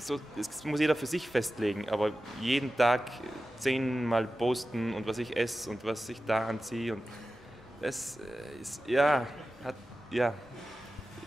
So, das muss jeder für sich festlegen, aber jeden Tag zehnmal posten und was ich esse und was ich da anziehe und das äh, ist, ja, hat, ja,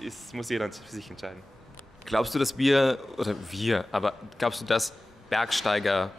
ist, muss jeder für sich entscheiden. Glaubst du, dass wir, oder wir, aber glaubst du, dass Bergsteiger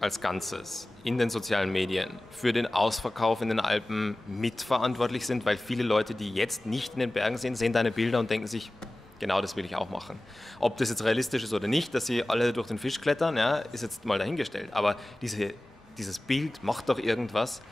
als Ganzes in den sozialen Medien für den Ausverkauf in den Alpen mitverantwortlich sind, weil viele Leute, die jetzt nicht in den Bergen sind, sehen deine Bilder und denken sich, genau das will ich auch machen. Ob das jetzt realistisch ist oder nicht, dass sie alle durch den Fisch klettern, ja, ist jetzt mal dahingestellt. Aber diese, dieses Bild macht doch irgendwas,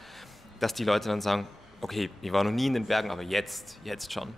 dass die Leute dann sagen, okay, ich war noch nie in den Bergen, aber jetzt, jetzt schon.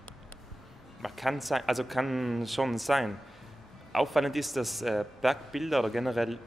Kann sein, also kann schon sein. Auffallend ist, dass äh, Bergbilder oder generell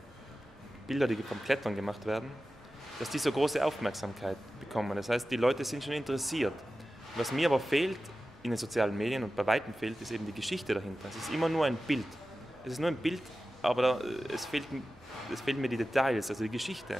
Bilder, die vom Klettern gemacht werden, dass die so große Aufmerksamkeit bekommen. Das heißt, die Leute sind schon interessiert. Was mir aber fehlt, in den sozialen Medien und bei weitem fehlt, ist eben die Geschichte dahinter. Es ist immer nur ein Bild. Es ist nur ein Bild, aber da, äh, es, fehlt, es fehlen mir die Details, also die Geschichte.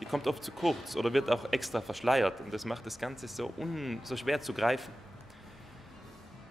Die kommt oft zu kurz oder wird auch extra verschleiert und das macht das Ganze so, un, so schwer zu greifen.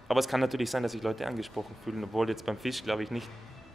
Aber es kann natürlich sein, dass sich Leute angesprochen fühlen, obwohl jetzt beim Fisch glaube ich nicht.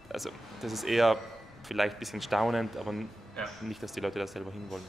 Also das ist eher vielleicht ein bisschen staunend, aber ja. nicht, dass die Leute da selber hinwollen.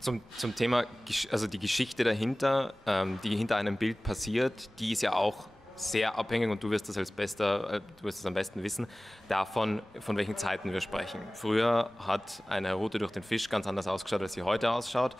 Zum, zum Thema, also die Geschichte dahinter, ähm, die hinter einem Bild passiert, die ist ja auch sehr abhängig und du wirst das als bester, äh, du wirst es am besten wissen, davon, von welchen Zeiten wir sprechen. Früher hat eine Route durch den Fisch ganz anders ausgeschaut, als sie heute ausschaut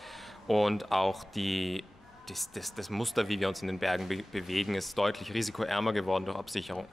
und auch die, das, das, das Muster, wie wir uns in den Bergen be bewegen, ist deutlich risikoärmer geworden durch Absicherung.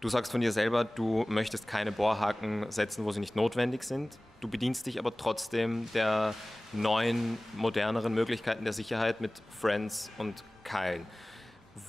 Du sagst von dir selber, du möchtest keine Bohrhaken setzen, wo sie nicht notwendig sind. Du bedienst dich aber trotzdem der neuen, moderneren Möglichkeiten der Sicherheit mit Friends und Keilen.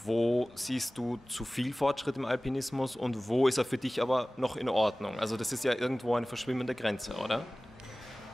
Wo siehst du zu viel Fortschritt im Alpinismus und wo ist er für dich aber noch in Ordnung? Also das ist ja irgendwo eine verschwimmende Grenze, oder?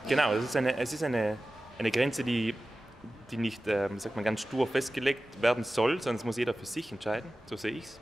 Genau, es ist eine, es ist eine, eine Grenze, die, die nicht äh, sagt man, ganz stur festgelegt werden soll, sondern es muss jeder für sich entscheiden, so sehe ich es.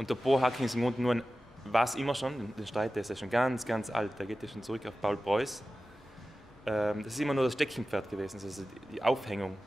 Und der Bohrhacking ist im Grunde nur ein, war es immer schon, den Streit, der ist ja schon ganz, ganz alt, der geht ja schon zurück auf Paul Preuß. Ähm, das ist immer nur das Steckenpferd gewesen, also die Aufhängung.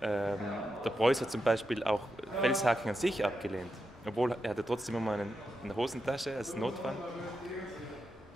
Ähm, der Preuß hat zum Beispiel auch Felshaken an sich abgelehnt, obwohl er hatte trotzdem immer einen in der Hosentasche als Notfall.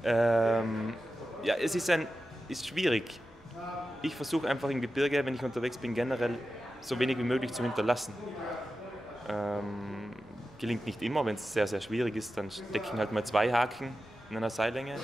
Ähm, ja, es ist, ein, ist schwierig. Ich versuche einfach im Gebirge, wenn ich unterwegs bin, generell so wenig wie möglich zu hinterlassen. Ähm, gelingt nicht immer, wenn es sehr, sehr schwierig ist, dann stecken halt mal zwei Haken in einer Seillänge.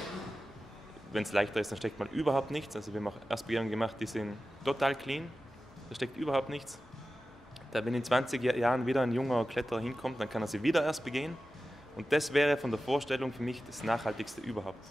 Wenn es leichter ist, dann steckt man überhaupt nichts. Also wir haben auch Erstbegehungen gemacht, die sind total clean, da steckt überhaupt nichts. Da wenn in 20 Jahren wieder ein junger Kletterer hinkommt, dann kann er sie wieder erst begehen. Und das wäre von der Vorstellung für mich das Nachhaltigste überhaupt.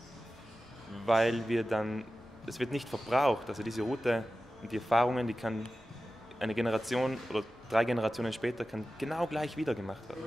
Weil wir dann, es wird nicht verbraucht, also diese Route und die Erfahrungen, die kann eine Generation oder drei Generationen später kann genau gleich wieder gemacht werden.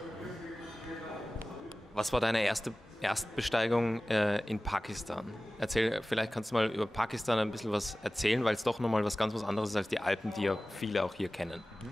Was war deine erste Erstbesteigung äh, in Pakistan? Erzähl, vielleicht kannst du mal über Pakistan ein bisschen was erzählen, weil es doch nochmal was ganz was anderes ist als die Alpen, die ja viele auch hier kennen. Mhm.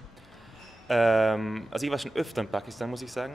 Ähm, also ich war schon öfter in Pakistan, muss ich sagen.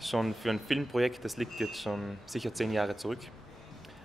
Schon für ein Filmprojekt, das liegt jetzt schon sicher zehn Jahre zurück.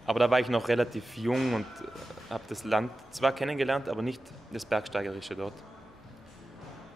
Aber da war ich noch relativ jung und äh, habe das Land zwar kennengelernt, aber nicht das Bergsteigerische dort.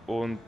Und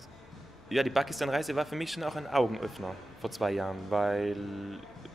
ja, die Pakistan-Reise war für mich schon auch ein Augenöffner vor zwei Jahren, weil,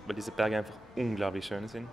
weil diese Berge einfach unglaublich schön sind.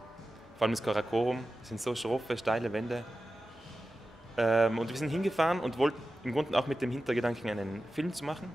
Vor allem das Karakorum, das sind so schroffe, steile Wände. Ähm, und wir sind hingefahren und wollten im Grunde auch mit dem Hintergedanken, einen Film zu machen,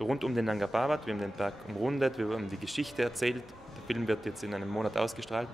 rund um den Nanga Parbat. Wir haben den Berg umrundet, wir haben die Geschichte erzählt. Der Film wird jetzt in einem Monat ausgestrahlt.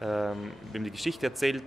Ähm, wir haben die Geschichte erzählt,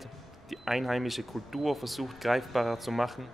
die einheimische Kultur versucht greifbarer zu machen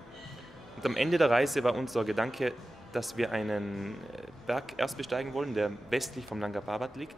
und am Ende der Reise war unser Gedanke, dass wir einen äh, Berg erst besteigen wollen, der westlich vom Nanga Parbat liegt.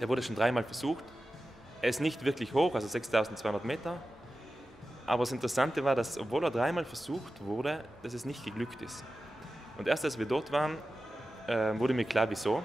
Der wurde schon dreimal versucht. Er ist nicht wirklich hoch, also 6200 Meter. Aber das Interessante war, dass obwohl er dreimal versucht wurde, dass es nicht geglückt ist. Und erst als wir dort waren, äh, wurde mir klar, wieso.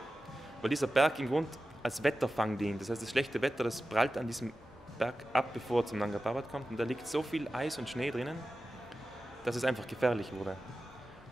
Weil dieser Berg im Grund als Wetterfang dient. Das heißt, das schlechte Wetter, das prallt an diesem Berg ab, bevor er zum Nanga Parbat kommt. Und da liegt so viel Eis und Schnee drinnen, dass es einfach gefährlich wurde.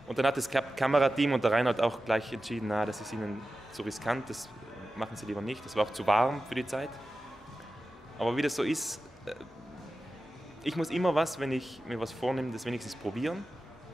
Und dann hat das Kamerateam und der Reinhard auch gleich entschieden, na, das ist ihnen zu riskant, das machen sie lieber nicht. Das war auch zu warm für die Zeit. Aber wie das so ist, äh, ich muss immer was, wenn ich mir was vornehme, das wenigstens probieren.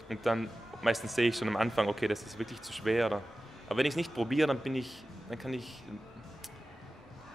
Und dann meistens sehe ich schon am Anfang, okay, das ist wirklich zu schwer. Oder, aber wenn ich es nicht probiere, dann bin ich, dann kann ich,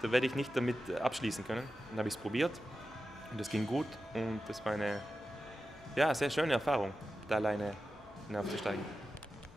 da werde ich nicht damit abschließen können. Dann habe ich es probiert und es ging gut und das war eine ja, sehr schöne Erfahrung, da alleine hinaufzusteigen.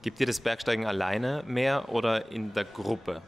Gibt dir das Bergsteigen alleine mehr oder in der Gruppe?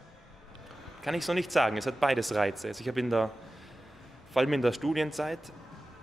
Kann ich so nicht sagen. Es hat beides Reize. Also ich habe in der, vor allem in der Studienzeit,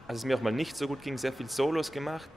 als es mir auch mal nicht so gut ging, sehr viel Solos gemacht.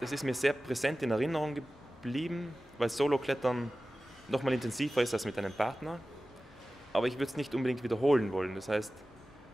Das ist mir sehr präsent in Erinnerung geblieben, weil Solo-Klettern noch mal intensiver ist als mit einem Partner. Aber ich würde es nicht unbedingt wiederholen wollen. Das heißt,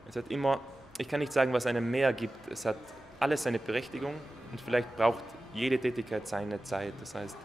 es hat immer, ich kann nicht sagen, was einem mehr gibt. Es hat alles seine Berechtigung und vielleicht braucht jede Tätigkeit seine Zeit. Das heißt,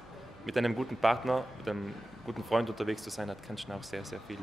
mit einem guten Partner, mit einem guten Freund unterwegs zu sein, hat schon auch sehr, sehr viel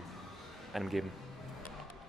einem geben.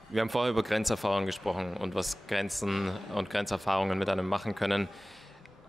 Wir haben vorher über Grenzerfahrungen gesprochen und was Grenzen und Grenzerfahrungen mit einem machen können.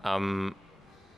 Ähm,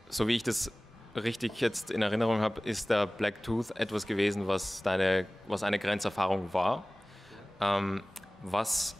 so wie ich das richtig jetzt in Erinnerung habe, ist der Black Tooth etwas gewesen, was, deine, was eine Grenzerfahrung war. Ähm, was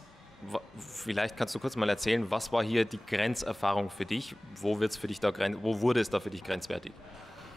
Vielleicht kannst du kurz mal erzählen, was war hier die Grenzerfahrung für dich? Wo, wird's für dich da, wo wurde es da für dich grenzwertig?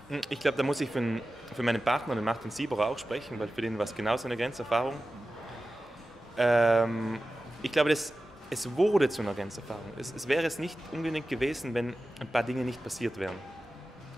Hm, ich glaube, da muss ich für, für meinen Partner, den Martin Sieberer, auch sprechen, weil für den war es genauso eine Grenzerfahrung. Ähm, ich glaube, das, es wurde zu einer Grenzerfahrung. Es, es wäre es nicht unbedingt gewesen, wenn ein paar Dinge nicht passiert wären.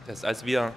Das heißt, als wir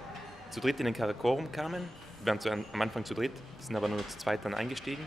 zu dritt in den Karakorum kamen, wir waren zu, am Anfang zu dritt, sind aber nur zu zweit dann eingestiegen,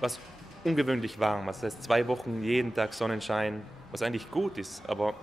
was ungewöhnlich warm, das heißt zwei Wochen jeden Tag Sonnenschein, was eigentlich gut ist, aber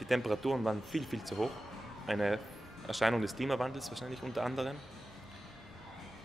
die Temperaturen waren viel, viel zu hoch. Eine Erscheinung des Klimawandels wahrscheinlich unter anderem.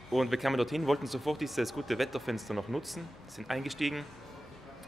Und wir kamen dorthin, wollten sofort dieses gute Wetterfenster noch nutzen, sind eingestiegen,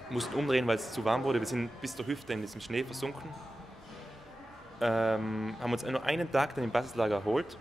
mussten umdrehen, weil es zu warm wurde. Wir sind bis zur Hüfte in diesem Schnee versunken. Ähm, haben uns nur einen Tag dann im Basislager erholt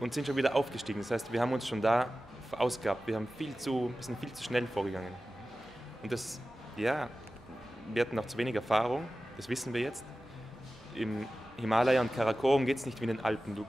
und sind schon wieder aufgestiegen. Das heißt, wir haben uns schon da verausgabt. Wir, haben viel zu, wir sind viel zu schnell vorgegangen. Und das, ja, wir hatten noch zu wenig Erfahrung, das wissen wir jetzt. Im Himalaya und Karakorum geht es nicht wie in den Alpen. Du,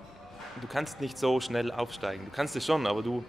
du kannst nicht so schnell aufsteigen. Du kannst es schon, aber du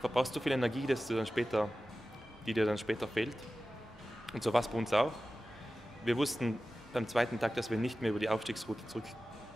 verbrauchst so viel Energie, dass du dann später, die dir dann später fehlt. Und so war es bei uns auch. Wir wussten beim zweiten Tag, dass wir nicht mehr über die Aufstiegsroute zurück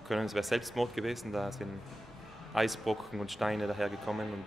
können. Es wäre Selbstmord gewesen, da sind Eisbrocken und Steine dahergekommen und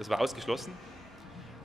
das war ausgeschlossen.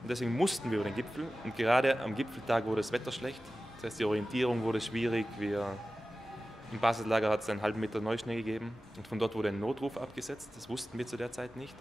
Und deswegen mussten wir über den Gipfel und gerade am Gipfeltag wurde das Wetter schlecht. Das heißt, die Orientierung wurde schwierig. Wir, Im Basislager hat es einen halben Meter Neuschnee gegeben und von dort wurde ein Notruf abgesetzt. Das wussten wir zu der Zeit nicht.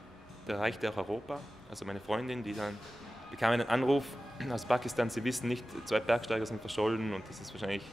Der erreichte auch Europa. Also meine Freundin, die dann bekam einen Anruf aus Pakistan, sie wissen nicht, zwei Bergsteiger sind verschollen und das ist wahrscheinlich,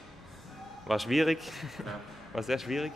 war schwierig, ja. war sehr schwierig.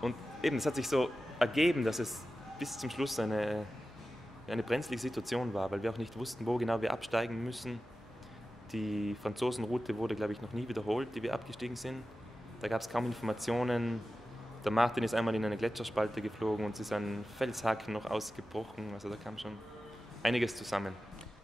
Und eben, es hat sich so ergeben, dass es bis zum Schluss eine, eine brenzlige Situation war, weil wir auch nicht wussten, wo genau wir absteigen müssen. Die Franzosenroute wurde, glaube ich, noch nie wiederholt, die wir abgestiegen sind. Da gab es kaum Informationen. Der Martin ist einmal in eine Gletscherspalte geflogen und es ist ein Felshaken noch ausgebrochen. Also da kam schon einiges zusammen.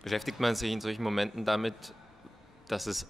Beschäftigt man sich in solchen Momenten damit, dass, es,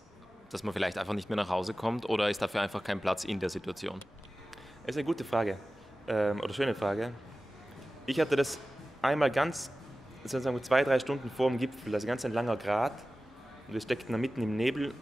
dass man vielleicht einfach nicht mehr nach Hause kommt oder ist dafür einfach kein Platz in der Situation? Das ist eine gute Frage ähm, oder schöne Frage. Ich hatte das einmal ganz, sozusagen zwei, drei Stunden vor dem Gipfel, also ganz ein langer Grat und wir steckten da mitten im Nebel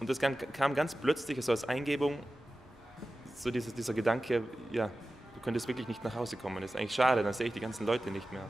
und das kam ganz plötzlich, so als Eingebung, so dieser, dieser Gedanke, ja, du könntest wirklich nicht nach Hause kommen. Das ist eigentlich schade, dann sehe ich die ganzen Leute nicht mehr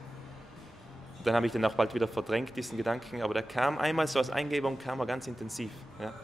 dann habe ich den auch bald wieder verdrängt, diesen Gedanken. Aber der kam einmal so als Eingebung, kam er ganz intensiv. Ja.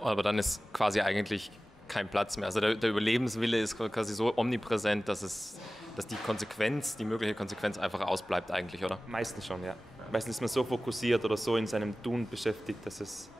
Aber dann ist quasi eigentlich kein Platz mehr. Also der, der, Überlebenswille ist quasi so omnipräsent, dass, es, dass die Konsequenz, die mögliche Konsequenz einfach ausbleibt eigentlich, oder? Meistens schon, ja. Meistens ist man so fokussiert oder so in seinem Tun beschäftigt, dass es,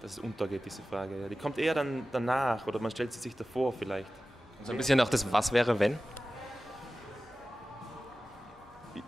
dass es untergeht, diese Frage. Ja. Die kommt eher dann danach oder man stellt sie sich davor vielleicht. So ein bisschen nach das Was wäre, wenn?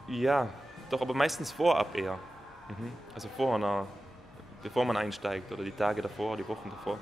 Ja, doch, aber meistens vorab eher. Mhm. Also vor einer, bevor man einsteigt oder die Tage davor, die Wochen davor.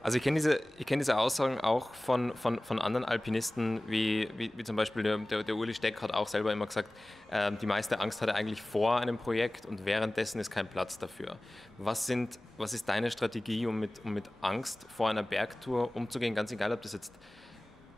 Also ich kenne diese, kenn diese Aussagen auch von, von, von anderen Alpinisten, wie, wie, wie zum Beispiel der, der, der, Uli Steck hat auch selber immer gesagt, äh, die meiste Angst hat er eigentlich vor einem Projekt und währenddessen ist kein Platz dafür. Was, sind, was ist deine Strategie, um mit, um mit Angst vor einer Bergtour umzugehen? Ganz egal, ob das jetzt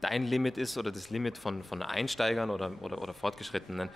dein Limit ist oder das Limit von, von Einsteigern oder, oder, oder Fortgeschrittenen.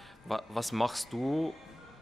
Was machst du,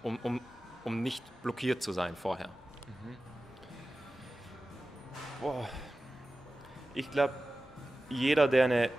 um, um, um nicht blockiert zu sein vorher? Mhm. Boah. Ich glaube, jeder, der eine,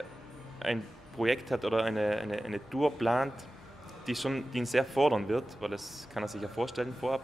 ein Projekt hat oder eine, eine, eine Tour plant, die, schon, die ihn sehr fordern wird, weil das kann er sich ja vorstellen vorab,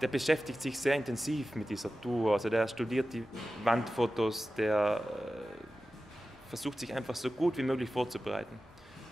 der beschäftigt sich sehr intensiv mit dieser Tour. Also der studiert die Wandfotos, der äh, versucht sich einfach so gut wie möglich vorzubereiten.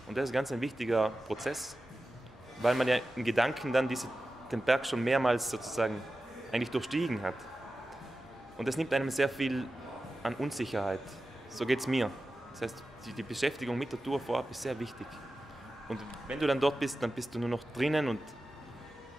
Und das ist ganz ein wichtiger Prozess, weil man ja in Gedanken dann diese, den Berg schon mehrmals sozusagen eigentlich durchstiegen hat. Und das nimmt einem sehr viel an Unsicherheit. So geht es mir. Das heißt, die, die, Beschäftigung mit der Tour vorab ist sehr wichtig. Und wenn du dann dort bist, dann bist du nur noch drinnen und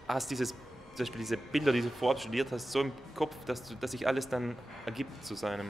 hast dieses, zum Beispiel diese Bilder, die du vorab studiert hast, so im Kopf, dass, du, dass sich alles dann ergibt zu, seinem,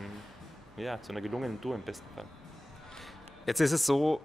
ja, zu einer gelungenen Tour im besten Fall. Jetzt ist es so,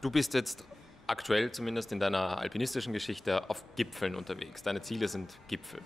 du bist jetzt aktuell zumindest in deiner alpinistischen Geschichte auf Gipfeln unterwegs. Deine Ziele sind Gipfel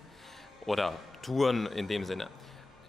oder Touren in dem Sinne.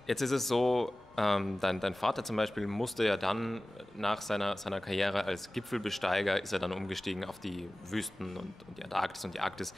Jetzt ist es so, ähm, dein, dein, Vater zum Beispiel musste ja dann nach seiner, seiner Karriere als Gipfelbesteiger, ist er dann umgestiegen auf die Wüsten und, und die Antarktis und die Arktis.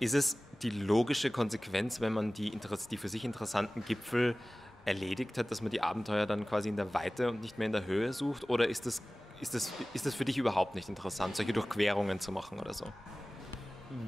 Ist es die logische Konsequenz, wenn man die, die für sich interessanten Gipfel erledigt hat, dass man die Abenteuer dann quasi in der Weite und nicht mehr in der Höhe sucht? Oder ist das ist das, ist das für dich überhaupt nicht interessant, solche Durchquerungen zu machen oder so?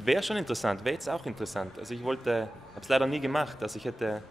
Wäre schon interessant, wäre jetzt auch interessant. Also ich wollte, habe es leider nie gemacht. Also ich hätte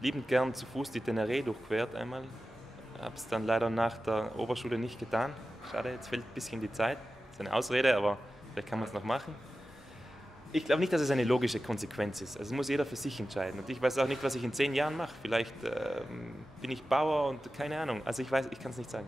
liebend gern zu Fuß die Teneré durchquert einmal. Habe es dann leider nach der Oberschule nicht getan. Schade, jetzt fehlt ein bisschen die Zeit. Das ist eine Ausrede, aber vielleicht kann man es noch machen. Ich glaube nicht, dass es eine logische Konsequenz ist. Also muss jeder für sich entscheiden. Und ich weiß auch nicht, was ich in zehn Jahren mache. Vielleicht ähm, bin ich Bauer und keine Ahnung. Also ich weiß, ich kann es nicht sagen.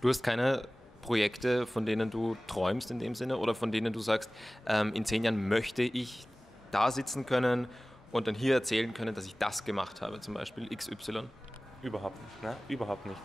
Du hast keine Projekte, von denen du träumst in dem Sinne oder von denen du sagst, ähm, in zehn Jahren möchte ich da sitzen können und dann hier erzählen können, dass ich das gemacht habe, zum Beispiel XY? Überhaupt nicht, ne? überhaupt nicht.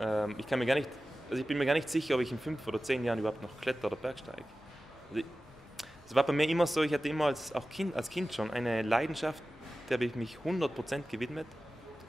Ähm, ich kann mir gar nicht, also ich bin mir gar nicht sicher, ob ich in fünf oder zehn Jahren überhaupt noch kletter oder bergsteige. Also es war bei mir immer so, ich hatte immer als, auch kind, als Kind schon eine Leidenschaft, der habe ich mich 100% gewidmet.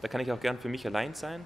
Da kann ich auch gern für mich allein sein.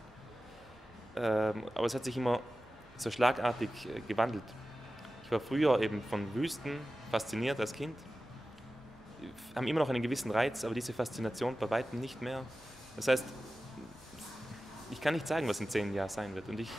Ähm, aber es hat sich immer so schlagartig äh, gewandelt. Ich war früher eben von Wüsten fasziniert als Kind, haben immer noch einen gewissen Reiz, aber diese Faszination bei weitem nicht mehr. Das heißt, ich kann nicht sagen, was in zehn Jahren sein wird. Und ich,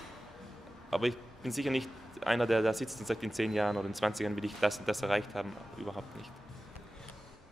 aber ich bin sicher nicht einer, der da sitzt und sagt, in zehn Jahren oder in 20 Jahren will ich das und das erreicht haben. Überhaupt nicht.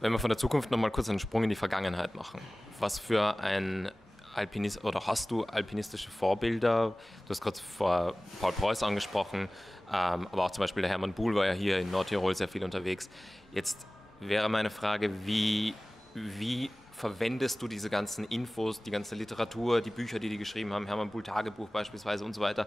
Wenn wir von der Zukunft nochmal kurz einen Sprung in die Vergangenheit machen. Was für ein Alpinist oder hast du alpinistische Vorbilder? Du hast gerade vor Paul Preuß angesprochen, ähm, aber auch zum Beispiel der Hermann Buhl war ja hier in Nordtirol sehr viel unterwegs. Jetzt wäre meine Frage, wie, wie verwendest du diese ganzen Infos, die ganze Literatur, die Bücher, die die geschrieben haben, Hermann Buhl Tagebuch beispielsweise und so weiter.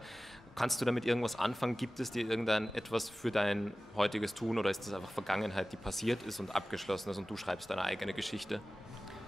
Kannst du damit irgendwas anfangen? Gibt es dir irgendein etwas für dein heutiges Tun oder ist das einfach Vergangenheit, die passiert ist und abgeschlossen ist und du schreibst deine eigene Geschichte?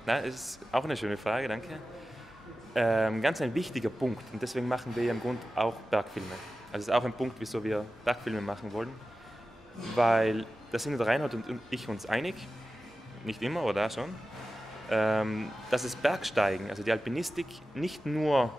Na, ist auch eine schöne Frage, danke. Ähm, ganz ein wichtiger Punkt und deswegen machen wir ja im Grunde auch Bergfilme. Also das ist auch ein Punkt, wieso wir Bergfilme machen wollen, weil da sind der Reinhard und ich uns einig, nicht immer, aber da schon, ähm, dass es Bergsteigen, also die Alpinistik, nicht nur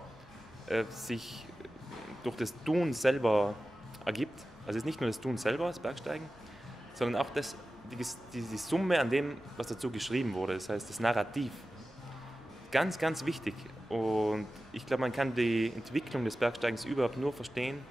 äh, sich durch das Tun selber ergibt, also es ist nicht nur das Tun selber, das Bergsteigen, sondern auch das, die, die, die Summe an dem, was dazu geschrieben wurde, das heißt das Narrativ. Ganz, ganz wichtig. Und ich glaube, man kann die Entwicklung des Bergsteigens überhaupt nur verstehen,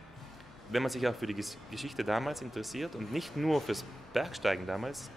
wenn man sich auch für die Geschichte damals interessiert und nicht nur fürs Bergsteigen damals,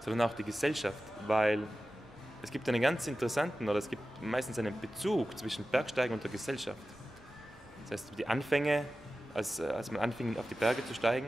sondern auch die Gesellschaft, weil es gibt einen ganz interessanten oder es gibt meistens einen Bezug zwischen Bergsteigen und der Gesellschaft. Das heißt, die Anfänge, als, als man anfing, auf die Berge zu steigen,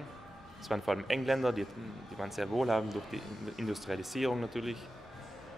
das waren vor allem Engländer, die, die waren sehr wohlhabend durch die Industrialisierung natürlich.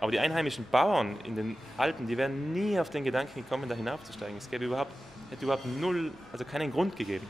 Aber die einheimischen Bauern in den Alpen, die wären nie auf den Gedanken gekommen, da hinaufzusteigen. Es gäbe überhaupt, hätte überhaupt null, also keinen Grund gegeben.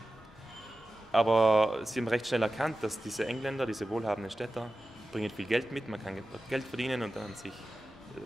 Aber sie haben recht schnell erkannt, dass diese Engländer, diese wohlhabenden Städter, bringen viel Geld mit, man kann Geld verdienen und dann sich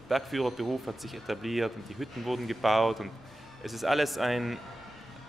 Bergführerberuf hat sich etabliert und die Hütten wurden gebaut und es ist alles ein,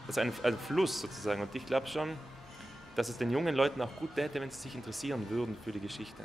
das ein, ein Fluss sozusagen. Und ich glaube schon, dass es den jungen Leuten auch gut täte, wenn sie sich interessieren würden für die Geschichte.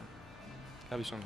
Glaube ich schon.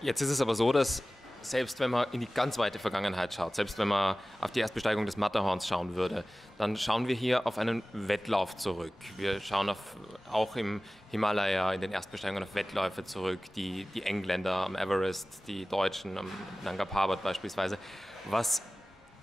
Jetzt ist es aber so, dass selbst wenn man in die ganz weite Vergangenheit schaut, selbst wenn man auf die Erstbesteigung des Matterhorns schauen würde, dann schauen wir hier auf einen Wettlauf zurück. Wir schauen auf, auch im Himalaya in den Erstbesteigungen auf Wettläufe zurück, die, die Engländer am Everest, die Deutschen am Nanga Parbat beispielsweise. Was,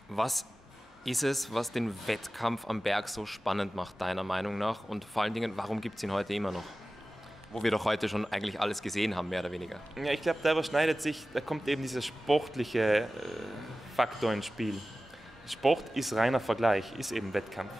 was ist es, was den Wettkampf am Berg so spannend macht, deiner Meinung nach? Und vor allen Dingen, warum gibt es ihn heute immer noch? Wo wir doch heute schon eigentlich alles gesehen haben, mehr oder weniger. Ja, ich glaube, da überschneidet sich, da kommt eben dieser sportliche äh, Faktor ins Spiel. Sport ist reiner Vergleich, ist eben Wettkampf.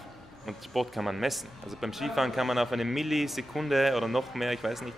Und Sport kann man messen. Also beim Skifahren kann man auf eine Millisekunde oder noch mehr, ich weiß nicht,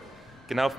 genau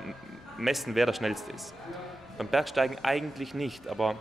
messen, wer der Schnellste ist. Beim Bergsteigen eigentlich nicht, aber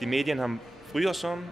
die Medien haben früher schon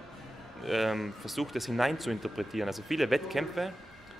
ähm, versucht, das hinein zu interpretieren. Also viele Wettkämpfe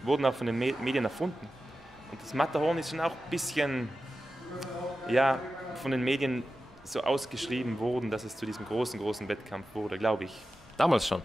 wurden auch von den Medien erfunden. Und das Matterhorn ist schon auch ein bisschen ja, von den Medien so ausgeschrieben worden, dass es zu diesem großen, großen Wettkampf wurde, glaube ich. Damals schon?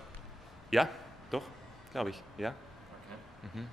Ja, doch, glaube ich, ja. Okay. Mhm.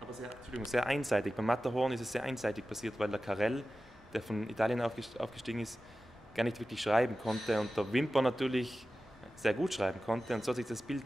Aber sehr, Entschuldigung, sehr einseitig. Beim Matterhorn ist es sehr einseitig passiert, weil der Carell, der von Italien aufgestiegen ist, gar nicht wirklich schreiben konnte und der Wimper natürlich sehr gut schreiben konnte und so hat sich das Bild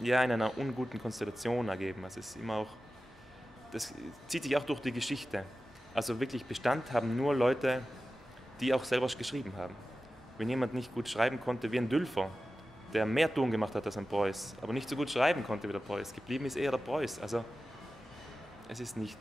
ja in einer unguten Konstellation ergeben. Also es ist immer auch das zieht sich auch durch die Geschichte. Also wirklich Bestand haben nur Leute, die auch selber geschrieben haben. Wenn jemand nicht gut schreiben konnte, wie ein Dülfer, der mehr Ton gemacht hat als ein Preuß, aber nicht so gut schreiben konnte wie der Preuß, geblieben ist eher der Preuß. Also es ist nicht.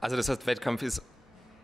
Also das heißt, Wettkampf ist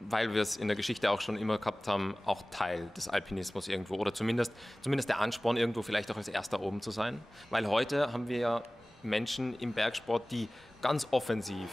weil wir es in der Geschichte auch schon immer gehabt haben, auch Teil des Alpinismus irgendwo oder zumindest, zumindest der Ansporn irgendwo vielleicht auch als erster oben zu sein. Weil heute haben wir ja Menschen im Bergsport, die ganz offensiv,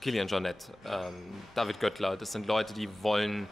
Kilian Jornet, ähm, David Göttler, das sind Leute, die wollen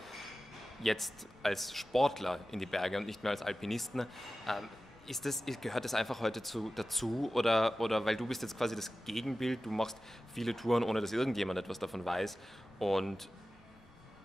jetzt als Sportler in die Berge und nicht mehr als Alpinisten. Ähm, ist das, gehört das einfach heute zu, dazu oder, oder weil du bist jetzt quasi das Gegenbild, du machst viele Touren, ohne dass irgendjemand etwas davon weiß und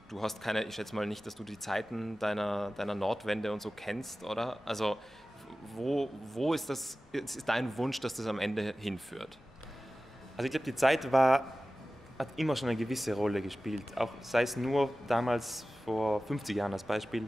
du hast keine, ich schätze mal nicht, dass du die Zeiten deiner, deiner Nordwende und so kennst, oder? Also wo, wo ist das, ist dein Wunsch, dass das am Ende hinführt? Also ich glaube, die Zeit war, hat immer schon eine gewisse Rolle gespielt, auch sei es nur damals vor 50 Jahren als Beispiel,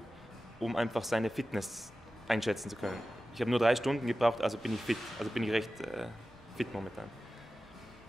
um einfach seine Fitness einschätzen zu können. Ich habe nur drei Stunden gebraucht, also bin ich fit, also bin ich recht äh, fit momentan.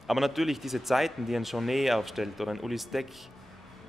Aber natürlich diese Zeiten, die ein Journet aufstellt oder ein Uli Steck,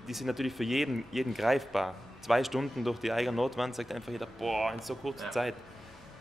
die sind natürlich für jeden, jeden greifbar. Zwei Stunden durch die eigene Notwand sagt einfach jeder, boah, in so kurzer ja. Zeit.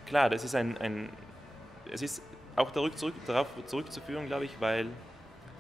Klar, das ist ein, ein es ist auch darauf, zurück, darauf zurückzuführen, glaube ich, weil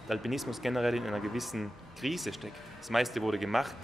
der Alpinismus generell in einer gewissen Krise steckt. Das meiste wurde gemacht.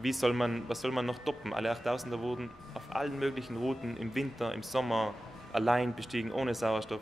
Wie soll man, was soll man noch toppen? Alle 8000er wurden auf allen möglichen Routen im Winter, im Sommer allein bestiegen, ohne Sauerstoff.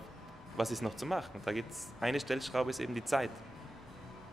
Was ist noch zu machen? Da gibt es eine Stellschraube, ist eben die Zeit.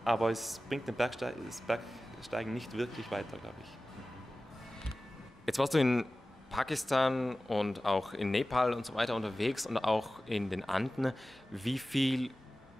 Aber es bringt den Bergste das Bergsteigen nicht wirklich weiter, glaube ich. Jetzt warst du in Pakistan und auch in Nepal und so weiter unterwegs und auch in den Anden. Wie viel,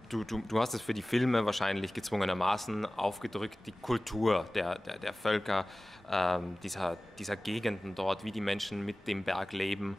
du, du, du hast es für die Filme wahrscheinlich gezwungenermaßen aufgedrückt, die Kultur der, der, der Völker ähm, dieser, dieser Gegenden dort, wie die Menschen mit dem Berg leben.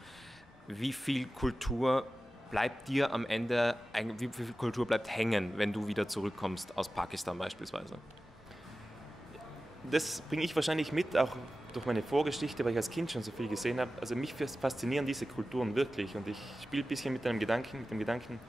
Wie viel Kultur bleibt dir am Ende, wie viel Kultur bleibt hängen, wenn du wieder zurückkommst aus Pakistan beispielsweise? Das bringe ich wahrscheinlich mit, auch durch meine Vorgeschichte, weil ich als Kind schon so viel gesehen habe, also mich faszinieren diese Kulturen wirklich und ich spiele ein bisschen mit einem Gedanken, mit dem Gedanken,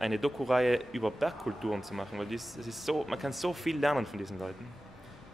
eine Doku-Reihe über Bergkulturen zu machen, weil dies, es ist so, man kann so viel lernen von diesen Leuten,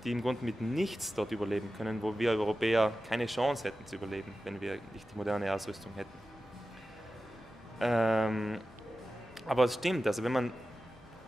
die im Grunde mit nichts dort überleben können, wo wir Europäer keine Chance hätten zu überleben, wenn wir nicht die moderne Ausrüstung hätten. Ähm, aber es stimmt, also wenn man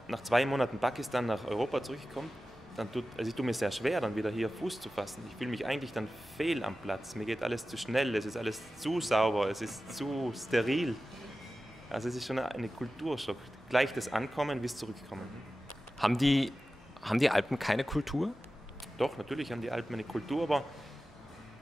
nach zwei Monaten Pakistan nach Europa zurückkommt, dann tut, also ich tue mir sehr schwer, dann wieder hier Fuß zu fassen. Ich fühle mich eigentlich dann fehl am Platz. Mir geht alles zu schnell, es ist alles zu sauber, es ist zu steril. Also es ist schon eine Kulturschock. Gleich das Ankommen bis Zurückkommen. Haben die, haben die Alpen keine Kultur? Doch, natürlich haben die Alpen eine Kultur, aber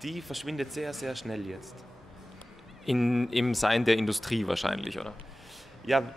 die verschwindet sehr, sehr schnell jetzt. In, Im Sein der Industrie wahrscheinlich, oder? Ja,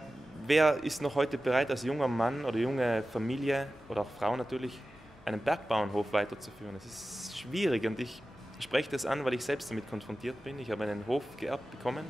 wer ist noch heute bereit, als junger Mann oder junge Familie oder auch Frau natürlich, einen Bergbauernhof weiterzuführen? Es ist schwierig und ich spreche das an, weil ich selbst damit konfrontiert bin. Ich habe einen Hof geerbt bekommen.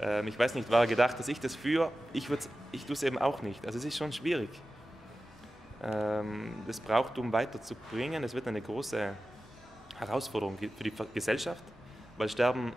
Ähm, ich weiß nicht, war gedacht, dass ich das führe. Ich, ich tue es eben auch nicht. Also es ist schon schwierig. Ähm, das Brauchtum weiterzubringen, es wird eine große Herausforderung für die Gesellschaft, weil sterben,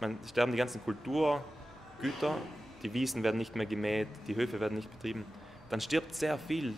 man, sterben die ganzen Kulturgüter die Wiesen werden nicht mehr gemäht, die Höfe werden nicht betrieben, dann stirbt sehr viel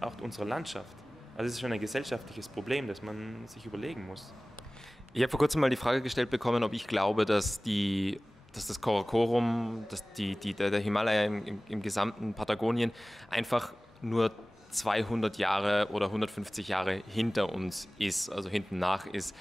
auch unserer Landschaft. Also es ist schon ein gesellschaftliches Problem, das man sich überlegen muss. Ich habe vor kurzem mal die Frage gestellt bekommen, ob ich glaube, dass, die, dass das Karakorum, dass die, die, der, der Himalaya im, im, im gesamten Patagonien einfach nur 200 Jahre oder 150 Jahre hinter uns ist, also hinten nach ist.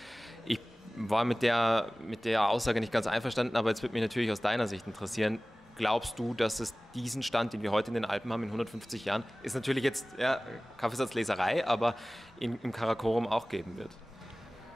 Ich war mit der, mit der Aussage nicht ganz einverstanden, aber jetzt würde mich natürlich aus deiner Sicht interessieren, glaubst du, dass es diesen Stand, den wir heute in den Alpen haben, in 150 Jahren, ist natürlich jetzt ja, Kaffeesatzleserei, aber in, im Karakorum auch geben wird?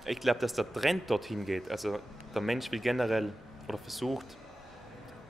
Ich glaube, dass der Trend dorthin geht. Also der Mensch will generell oder versucht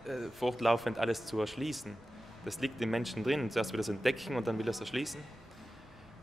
äh, fortlaufend alles zu erschließen. Das liegt im Menschen drin. Zuerst will er es entdecken und dann will er es erschließen.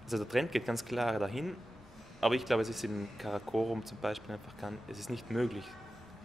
Also der Trend geht ganz klar dahin. Aber ich glaube, es ist im Karakorum zum Beispiel einfach kann, es ist nicht möglich,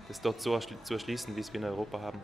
das dort so zu erschließen, wie es wir in Europa haben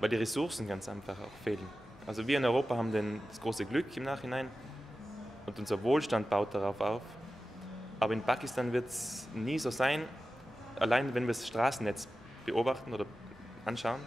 weil die Ressourcen ganz einfach auch fehlen. Also wir in Europa haben den, das große Glück im Nachhinein und unser Wohlstand baut darauf auf. Aber in Pakistan wird es nie so sein, allein wenn wir das Straßennetz beobachten oder anschauen,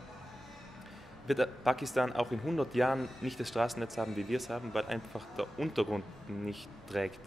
wird Pakistan auch in 100 Jahren nicht das Straßennetz haben, wie wir es haben, weil einfach der Untergrund nicht trägt.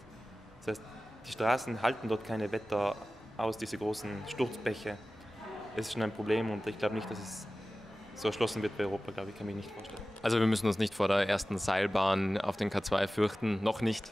Das heißt, die Straßen halten dort keine Wetter aus, diese großen Sturzbäche. Es ist schon ein Problem und ich glaube nicht, dass es so erschlossen wird bei Europa, glaube ich, kann ich mir nicht vorstellen. Also wir müssen uns nicht vor der ersten Seilbahn auf den K2 fürchten, noch nicht?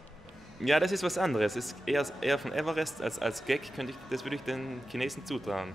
Ja, das ist was anderes. Es ist eher, eher von Everest als, als Gag, könnte ich, das würde ich den Chinesen zutrauen.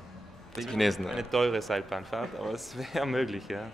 Die Chinesen. Eine teure Seilbahnfahrt, aber es wäre möglich, ja.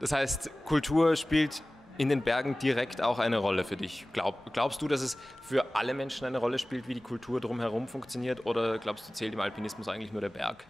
Das heißt, Kultur spielt in den Bergen direkt auch eine Rolle für dich. Glaub, glaubst du, dass es für alle Menschen eine Rolle spielt, wie die Kultur drumherum funktioniert, oder glaubst du, zählt im Alpinismus eigentlich nur der Berg?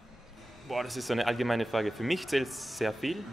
Boah, das ist so eine allgemeine Frage. Für mich zählt es sehr viel.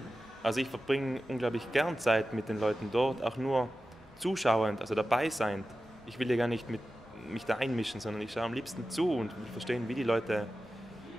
Also ich verbringe unglaublich gern Zeit mit den Leuten dort, auch nur zuschauend, also dabei sein. Ich will ja gar nicht mit, mich da einmischen, sondern ich schaue am liebsten zu und will verstehen, wie die Leute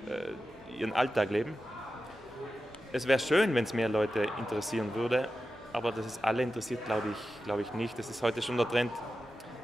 äh, ihren Alltag leben. Es wäre schön, wenn es mehr Leute interessieren würde, aber dass es alle interessiert, glaube ich, glaube ich nicht. Das ist heute schon der Trend.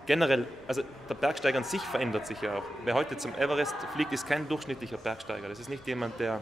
Generell, also der Bergsteiger an sich verändert sich ja auch. Wer heute zum Everest fliegt, ist kein durchschnittlicher Bergsteiger. Das ist nicht jemand, der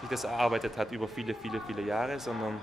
sich das erarbeitet hat über viele, viele, viele Jahre, sondern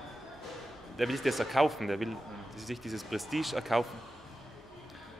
der will sich das erkaufen, der will sich dieses Prestige erkaufen.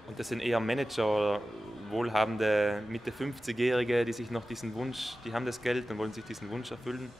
Und das sind eher Manager oder wohlhabende Mitte 50-Jährige, die sich noch diesen Wunsch, die haben das Geld und wollen sich diesen Wunsch erfüllen.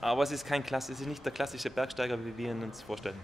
Aber es ist, kein Klasse, es ist nicht der klassische Bergsteiger, wie wir ihn uns vorstellen.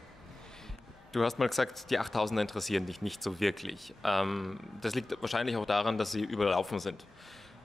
Du hast mal gesagt, die 8000er interessieren dich nicht so wirklich. Ähm, das liegt wahrscheinlich auch daran, dass sie überlaufen sind.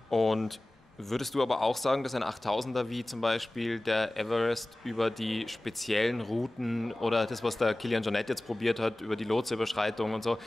Und Würdest du aber auch sagen, dass ein 8000er wie zum Beispiel der Everest über die speziellen Routen oder das, was der Kilian Jornet jetzt probiert hat, über die Lotseüberschreitung und so,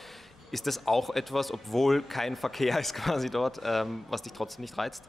ist das auch etwas, obwohl kein Verkehr ist quasi dort, ähm, was dich trotzdem nicht reizt?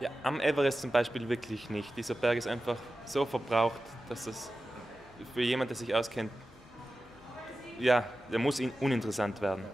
Ja, am Everest zum Beispiel wirklich nicht. Dieser Berg ist einfach so verbraucht, dass das für jemanden, der sich auskennt, ja, der muss uninteressant werden.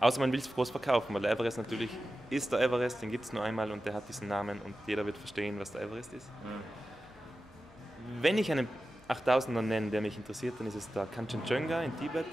Außer man will es groß verkaufen, weil der Everest natürlich ist der Everest, den gibt es nur einmal und der hat diesen Namen und jeder wird verstehen, was der Everest ist. Mhm. Wenn ich einen 8000er nenne, der mich interessiert, dann ist es der Kanchenjunga in Tibet,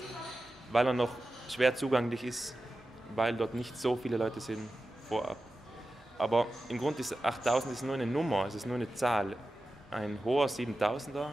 weil er noch schwer zugänglich ist, weil dort nicht so viele Leute sind vorab. Aber im Grunde ist 8000 ist nur eine Nummer, es ist nur eine Zahl. Ein hoher 7000er,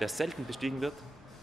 der selten bestiegen wird,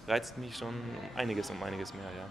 reizt mich schon einiges um einiges mehr. Ja.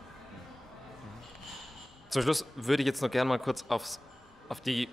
Zum Schluss würde ich jetzt noch gerne mal kurz aufs, auf, die,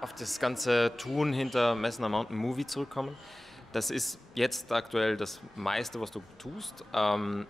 auf das ganze Tun hinter Messner Mountain Movie zurückkommen. Das ist jetzt aktuell das meiste, was du tust. Ähm,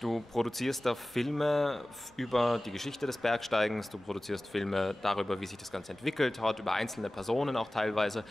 du produzierst da Filme über die Geschichte des Bergsteigens, du produzierst Filme darüber, wie sich das Ganze entwickelt hat, über einzelne Personen auch teilweise.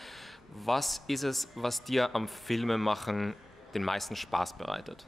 Was ist es, was dir am Filmemachen den meisten Spaß bereitet?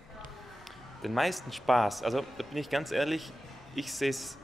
Den meisten Spaß, also da bin ich ganz ehrlich, ich sehe es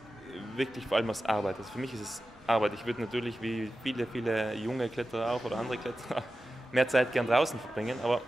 wirklich vor allem als Arbeit. Also für mich ist es Arbeit. Ich würde natürlich wie viele, viele junge Kletterer auch oder andere Kletterer mehr Zeit gern draußen verbringen, aber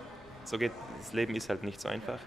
so geht das Leben ist halt nicht so einfach.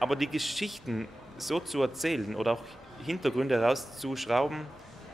Aber die Geschichten so zu erzählen oder auch Hintergründe rauszuschrauben,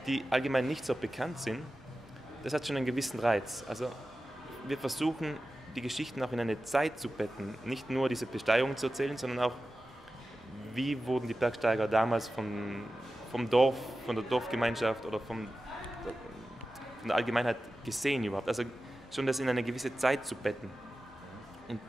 die allgemein nicht so bekannt sind, das hat schon einen gewissen Reiz. Also wir versuchen die Geschichten auch in eine Zeit zu betten, nicht nur diese Besteigungen zu erzählen, sondern auch wie wurden die Bergsteiger damals von, vom Dorf, von der Dorfgemeinschaft oder vom, von der Allgemeinheit gesehen überhaupt. Also schon das in eine gewisse Zeit zu betten. Und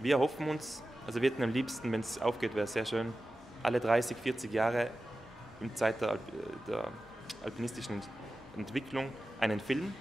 wir hoffen uns, also wir hätten am liebsten, wenn es aufgeht, wäre sehr schön, alle 30, 40 Jahre in Zeit der, der alpinistischen Entwicklung einen Film.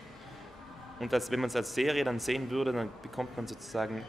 Und als, wenn man es als Serie dann sehen würde, dann bekommt man sozusagen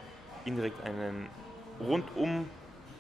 indirekt einen rundum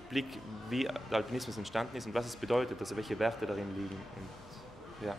Blick, wie der Alpinismus entstanden ist und was es bedeutet, also welche Werte darin liegen. Und, ja.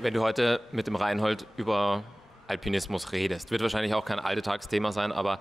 Wenn du heute mit dem Reinhold über Alpinismus redest, wird wahrscheinlich auch kein Alltagsthema sein, aber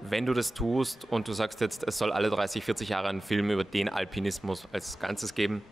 wenn du das tust und du sagst jetzt, es soll alle 30, 40 Jahre einen Film über den Alpinismus als Ganzes geben,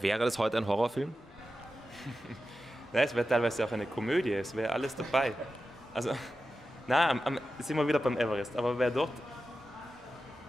wäre das heute ein Horrorfilm? Nein, es wäre teilweise auch eine Komödie, es wäre alles dabei. Also, na, sind wir wieder beim Everest, aber wer dort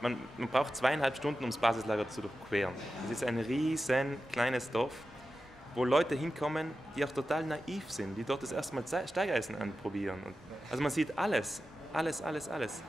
man, man braucht zweieinhalb Stunden, um das Basislager zu durchqueren. Das ist ein riesen kleines Dorf, wo Leute hinkommen, die auch total naiv sind, die dort das erste Mal Steigeisen anprobieren. Und also man sieht alles, alles, alles, alles.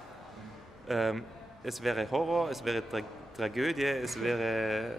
Ähm, es wäre Horror, es wäre Tra Tragödie, es wäre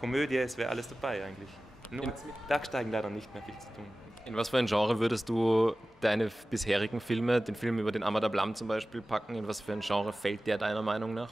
Komödie, es wäre alles dabei eigentlich. Nur mit Bergsteigen leider nicht mehr viel zu tun. In was für ein Genre würdest du deine bisherigen Filme, den Film über den Amada Blam zum Beispiel, packen? In was für ein Genre fällt der deiner Meinung nach?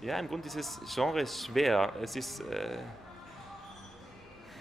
Ja, im Grunde dieses Genre ist schwer. Es ist. Äh,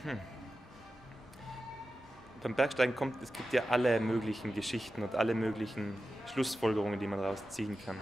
hm. Beim Bergsteigen kommt, es gibt ja alle möglichen Geschichten und alle möglichen Schlussfolgerungen, die man daraus ziehen kann.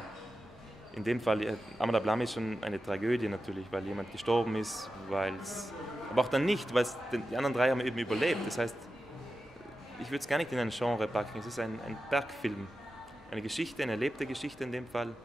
in dem Fall, äh, Amad Ablam ist schon eine Tragödie natürlich, weil jemand gestorben ist, weil aber auch dann nicht, weil die anderen drei haben eben überlebt. Das heißt, ich würde es gar nicht in ein Genre packen, es ist ein, ein Bergfilm, eine Geschichte, eine erlebte Geschichte in dem Fall,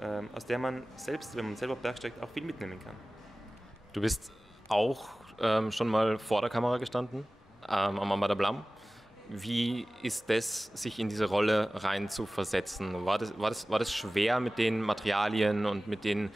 ähm, aus der man selbst, wenn man selber bergsteigt, auch viel mitnehmen kann. Du bist auch ähm, schon mal vor der Kamera gestanden, ähm, am Amada Blam. Wie ist das, sich in diese Rolle rein zu versetzen? War das, war das, war das schwer mit den Materialien und mit, den,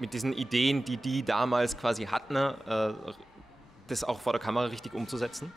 mit, diesen Ideen, die die damals quasi hatten, äh, das auch vor der Kamera richtig umzusetzen?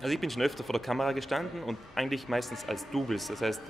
Also ich bin schon öfter vor der Kamera gestanden und eigentlich meistens als Doubles. Das heißt,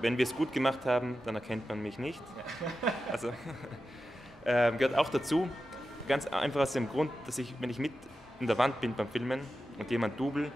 wenn wir es gut gemacht haben, dann erkennt man mich nicht. Also äh, gehört auch dazu. Ganz einfach aus dem Grund, dass ich, wenn ich mit in der Wand bin beim Filmen und jemand double,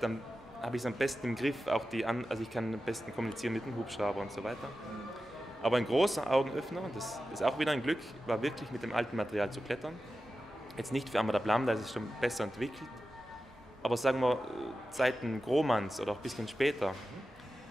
dann habe ich es am besten im Griff, auch die an, also ich kann am besten kommunizieren mit dem Hubschrauber und so weiter. Aber ein großer Augenöffner, das ist auch wieder ein Glück, war wirklich mit dem alten Material zu klettern. Jetzt nicht für Amada Blam, da ist es schon besser entwickelt, aber sagen wir Zeiten Grohmanns oder auch ein bisschen später,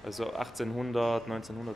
also 1800, 1900,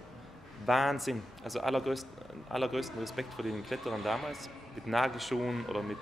Wahnsinn. Also allergrößten, allergrößten Respekt vor den Kletterern damals, mit Nagelschuhen oder mit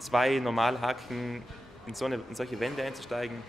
zwei Normalhaken in, so eine, in solche Wände einzusteigen.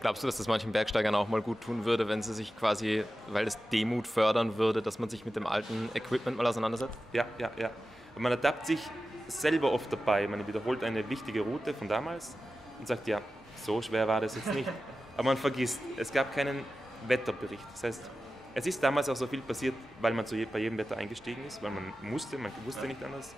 Glaubst du, dass das manchen Bergsteigern auch mal gut tun würde, wenn sie sich quasi, weil es Demut fördern würde, dass man sich mit dem alten Equipment mal auseinandersetzt? Ja, ja, ja. Und man adaptiert sich selber oft dabei. Man wiederholt eine wichtige Route von damals und sagt, ja, so schwer war das jetzt nicht. Aber man vergisst, es gab keinen Wetterbericht. Das heißt, es ist damals auch so viel passiert, weil man bei jedem Wetter eingestiegen ist, weil man musste, man wusste nicht anders.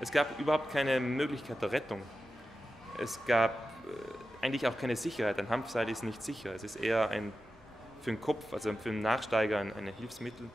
Es gab überhaupt keine Möglichkeit der Rettung. Es gab äh, eigentlich auch keine Sicherheit. Ein Hanfseil ist nicht sicher. Es ist eher ein, für den Kopf, also für einen Nachsteiger ein, ein Hilfsmittel.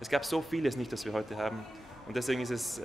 Es gab so vieles nicht, das wir heute haben. Und deswegen ist es, äh,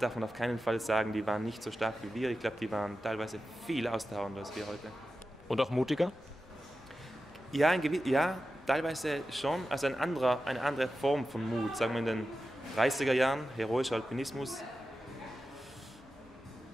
darf man auf keinen Fall sagen, die waren nicht so stark wie wir. Ich glaube, die waren teilweise viel ausdauernder als wir heute. Und auch mutiger? Ja, ein ja teilweise schon. Also ein anderer, eine andere Form von Mut. Sagen wir in den 30er Jahren, heroischer Alpinismus,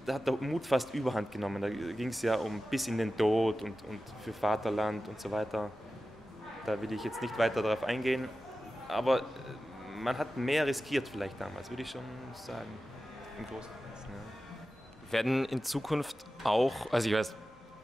da hat der Mut fast überhand genommen. Da ging es ja um bis in den Tod und, und für Vaterland und so weiter. Da will ich jetzt nicht weiter darauf eingehen. Aber äh, man hat mehr riskiert vielleicht damals, würde ich schon sagen im Großen ja. Werden in Zukunft auch, also ich weiß,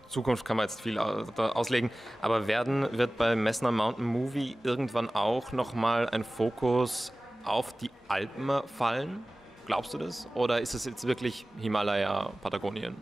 Zukunft kann man jetzt viel auslegen, aber werden, wird bei Messner Mountain Movie irgendwann auch nochmal ein Fokus auf die Alpen fallen? Glaubst du das? Oder ist es jetzt wirklich Himalaya, Patagonien?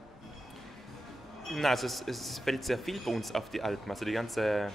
Na, also es, es, fällt sehr viel bei uns auf die Alpen. Also die ganze,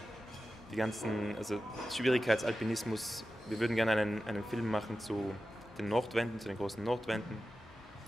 die ganzen, also Schwierigkeitsalpinismus. Wir würden gerne einen, einen Film machen zu den Nordwänden, zu den großen Nordwänden.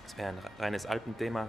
Das wäre ein reines Alpenthema.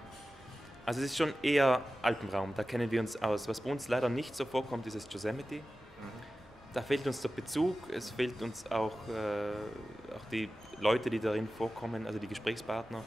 Also es ist schon eher Alpenraum, da kennen wir uns aus. Was bei uns leider nicht so vorkommt, ist das Yosemite. Da fehlt uns der Bezug, es fehlt uns auch, äh, auch die Leute, die darin vorkommen, also die Gesprächspartner.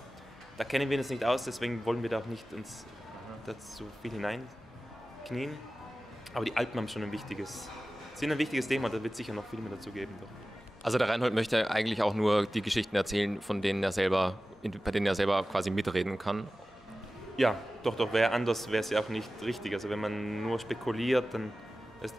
Da kennen wir uns nicht aus, deswegen wollen wir da auch nicht uns dazu viel hineinknien. Aber die Alpen haben schon ein wichtiges, sind ein wichtiges Thema, da wird sicher noch viel mehr dazu geben. Doch. Also der Reinhold möchte eigentlich auch nur die Geschichten erzählen, von denen er selber, bei denen er selber quasi mitreden kann. Ja, doch, doch, wäre anders, wäre es ja auch nicht richtig. Also wenn man nur spekuliert, dann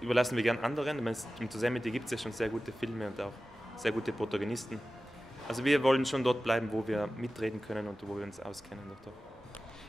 überlassen wir gern anderen. Im Yosemite gibt es ja schon sehr gute Filme und auch sehr gute Protagonisten. Also wir wollen schon dort bleiben, wo wir mitreden können und wo wir uns auskennen. Doch.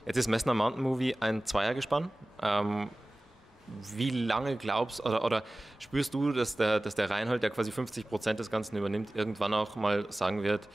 Jetzt ist Messner Mountain Movie ein Zweiergespann. Ähm, wie lange glaubst oder, oder spürst du, dass der, dass der Reinhold, der quasi 50 Prozent des Ganzen übernimmt, irgendwann auch mal sagen wird,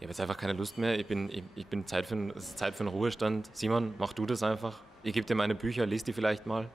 ich habe jetzt einfach keine Lust mehr, ich bin, ich, ich bin Zeit, für, es ist Zeit für einen Ruhestand. Simon, mach du das einfach. Ich gebe dir meine Bücher, liest die vielleicht mal.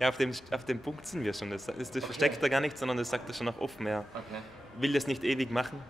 Ja, auf dem, auf dem Punkt sind wir schon. Das, das, okay. versteckt er gar nicht, sondern das sagt er schon auch offen. Er okay. will das nicht ewig machen.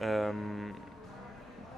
Ähm,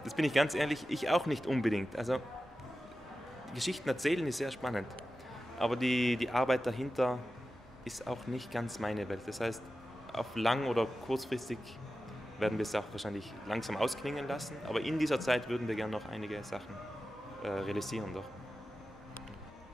das bin ich ganz ehrlich, ich auch nicht unbedingt. Also, Geschichten erzählen ist sehr spannend. Aber die, die Arbeit dahinter ist auch nicht ganz meine Welt. Das heißt, auf lang oder kurzfristig werden wir es auch wahrscheinlich langsam ausklingen lassen. Aber in dieser Zeit würden wir gerne noch einige Sachen äh, realisieren. Doch.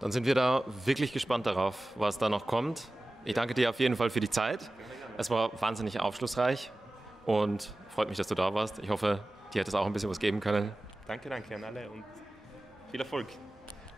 Dann sind wir da wirklich gespannt darauf, was da noch kommt. Ich danke dir auf jeden Fall für die Zeit. Es war wahnsinnig aufschlussreich und freut mich, dass du da warst. Ich hoffe, dir hat es auch ein bisschen was geben können. Danke, danke an alle und viel Erfolg.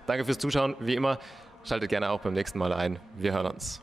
Danke fürs Zuschauen. Wie immer, Schaltet gerne auch beim nächsten Mal ein. Wir hören uns.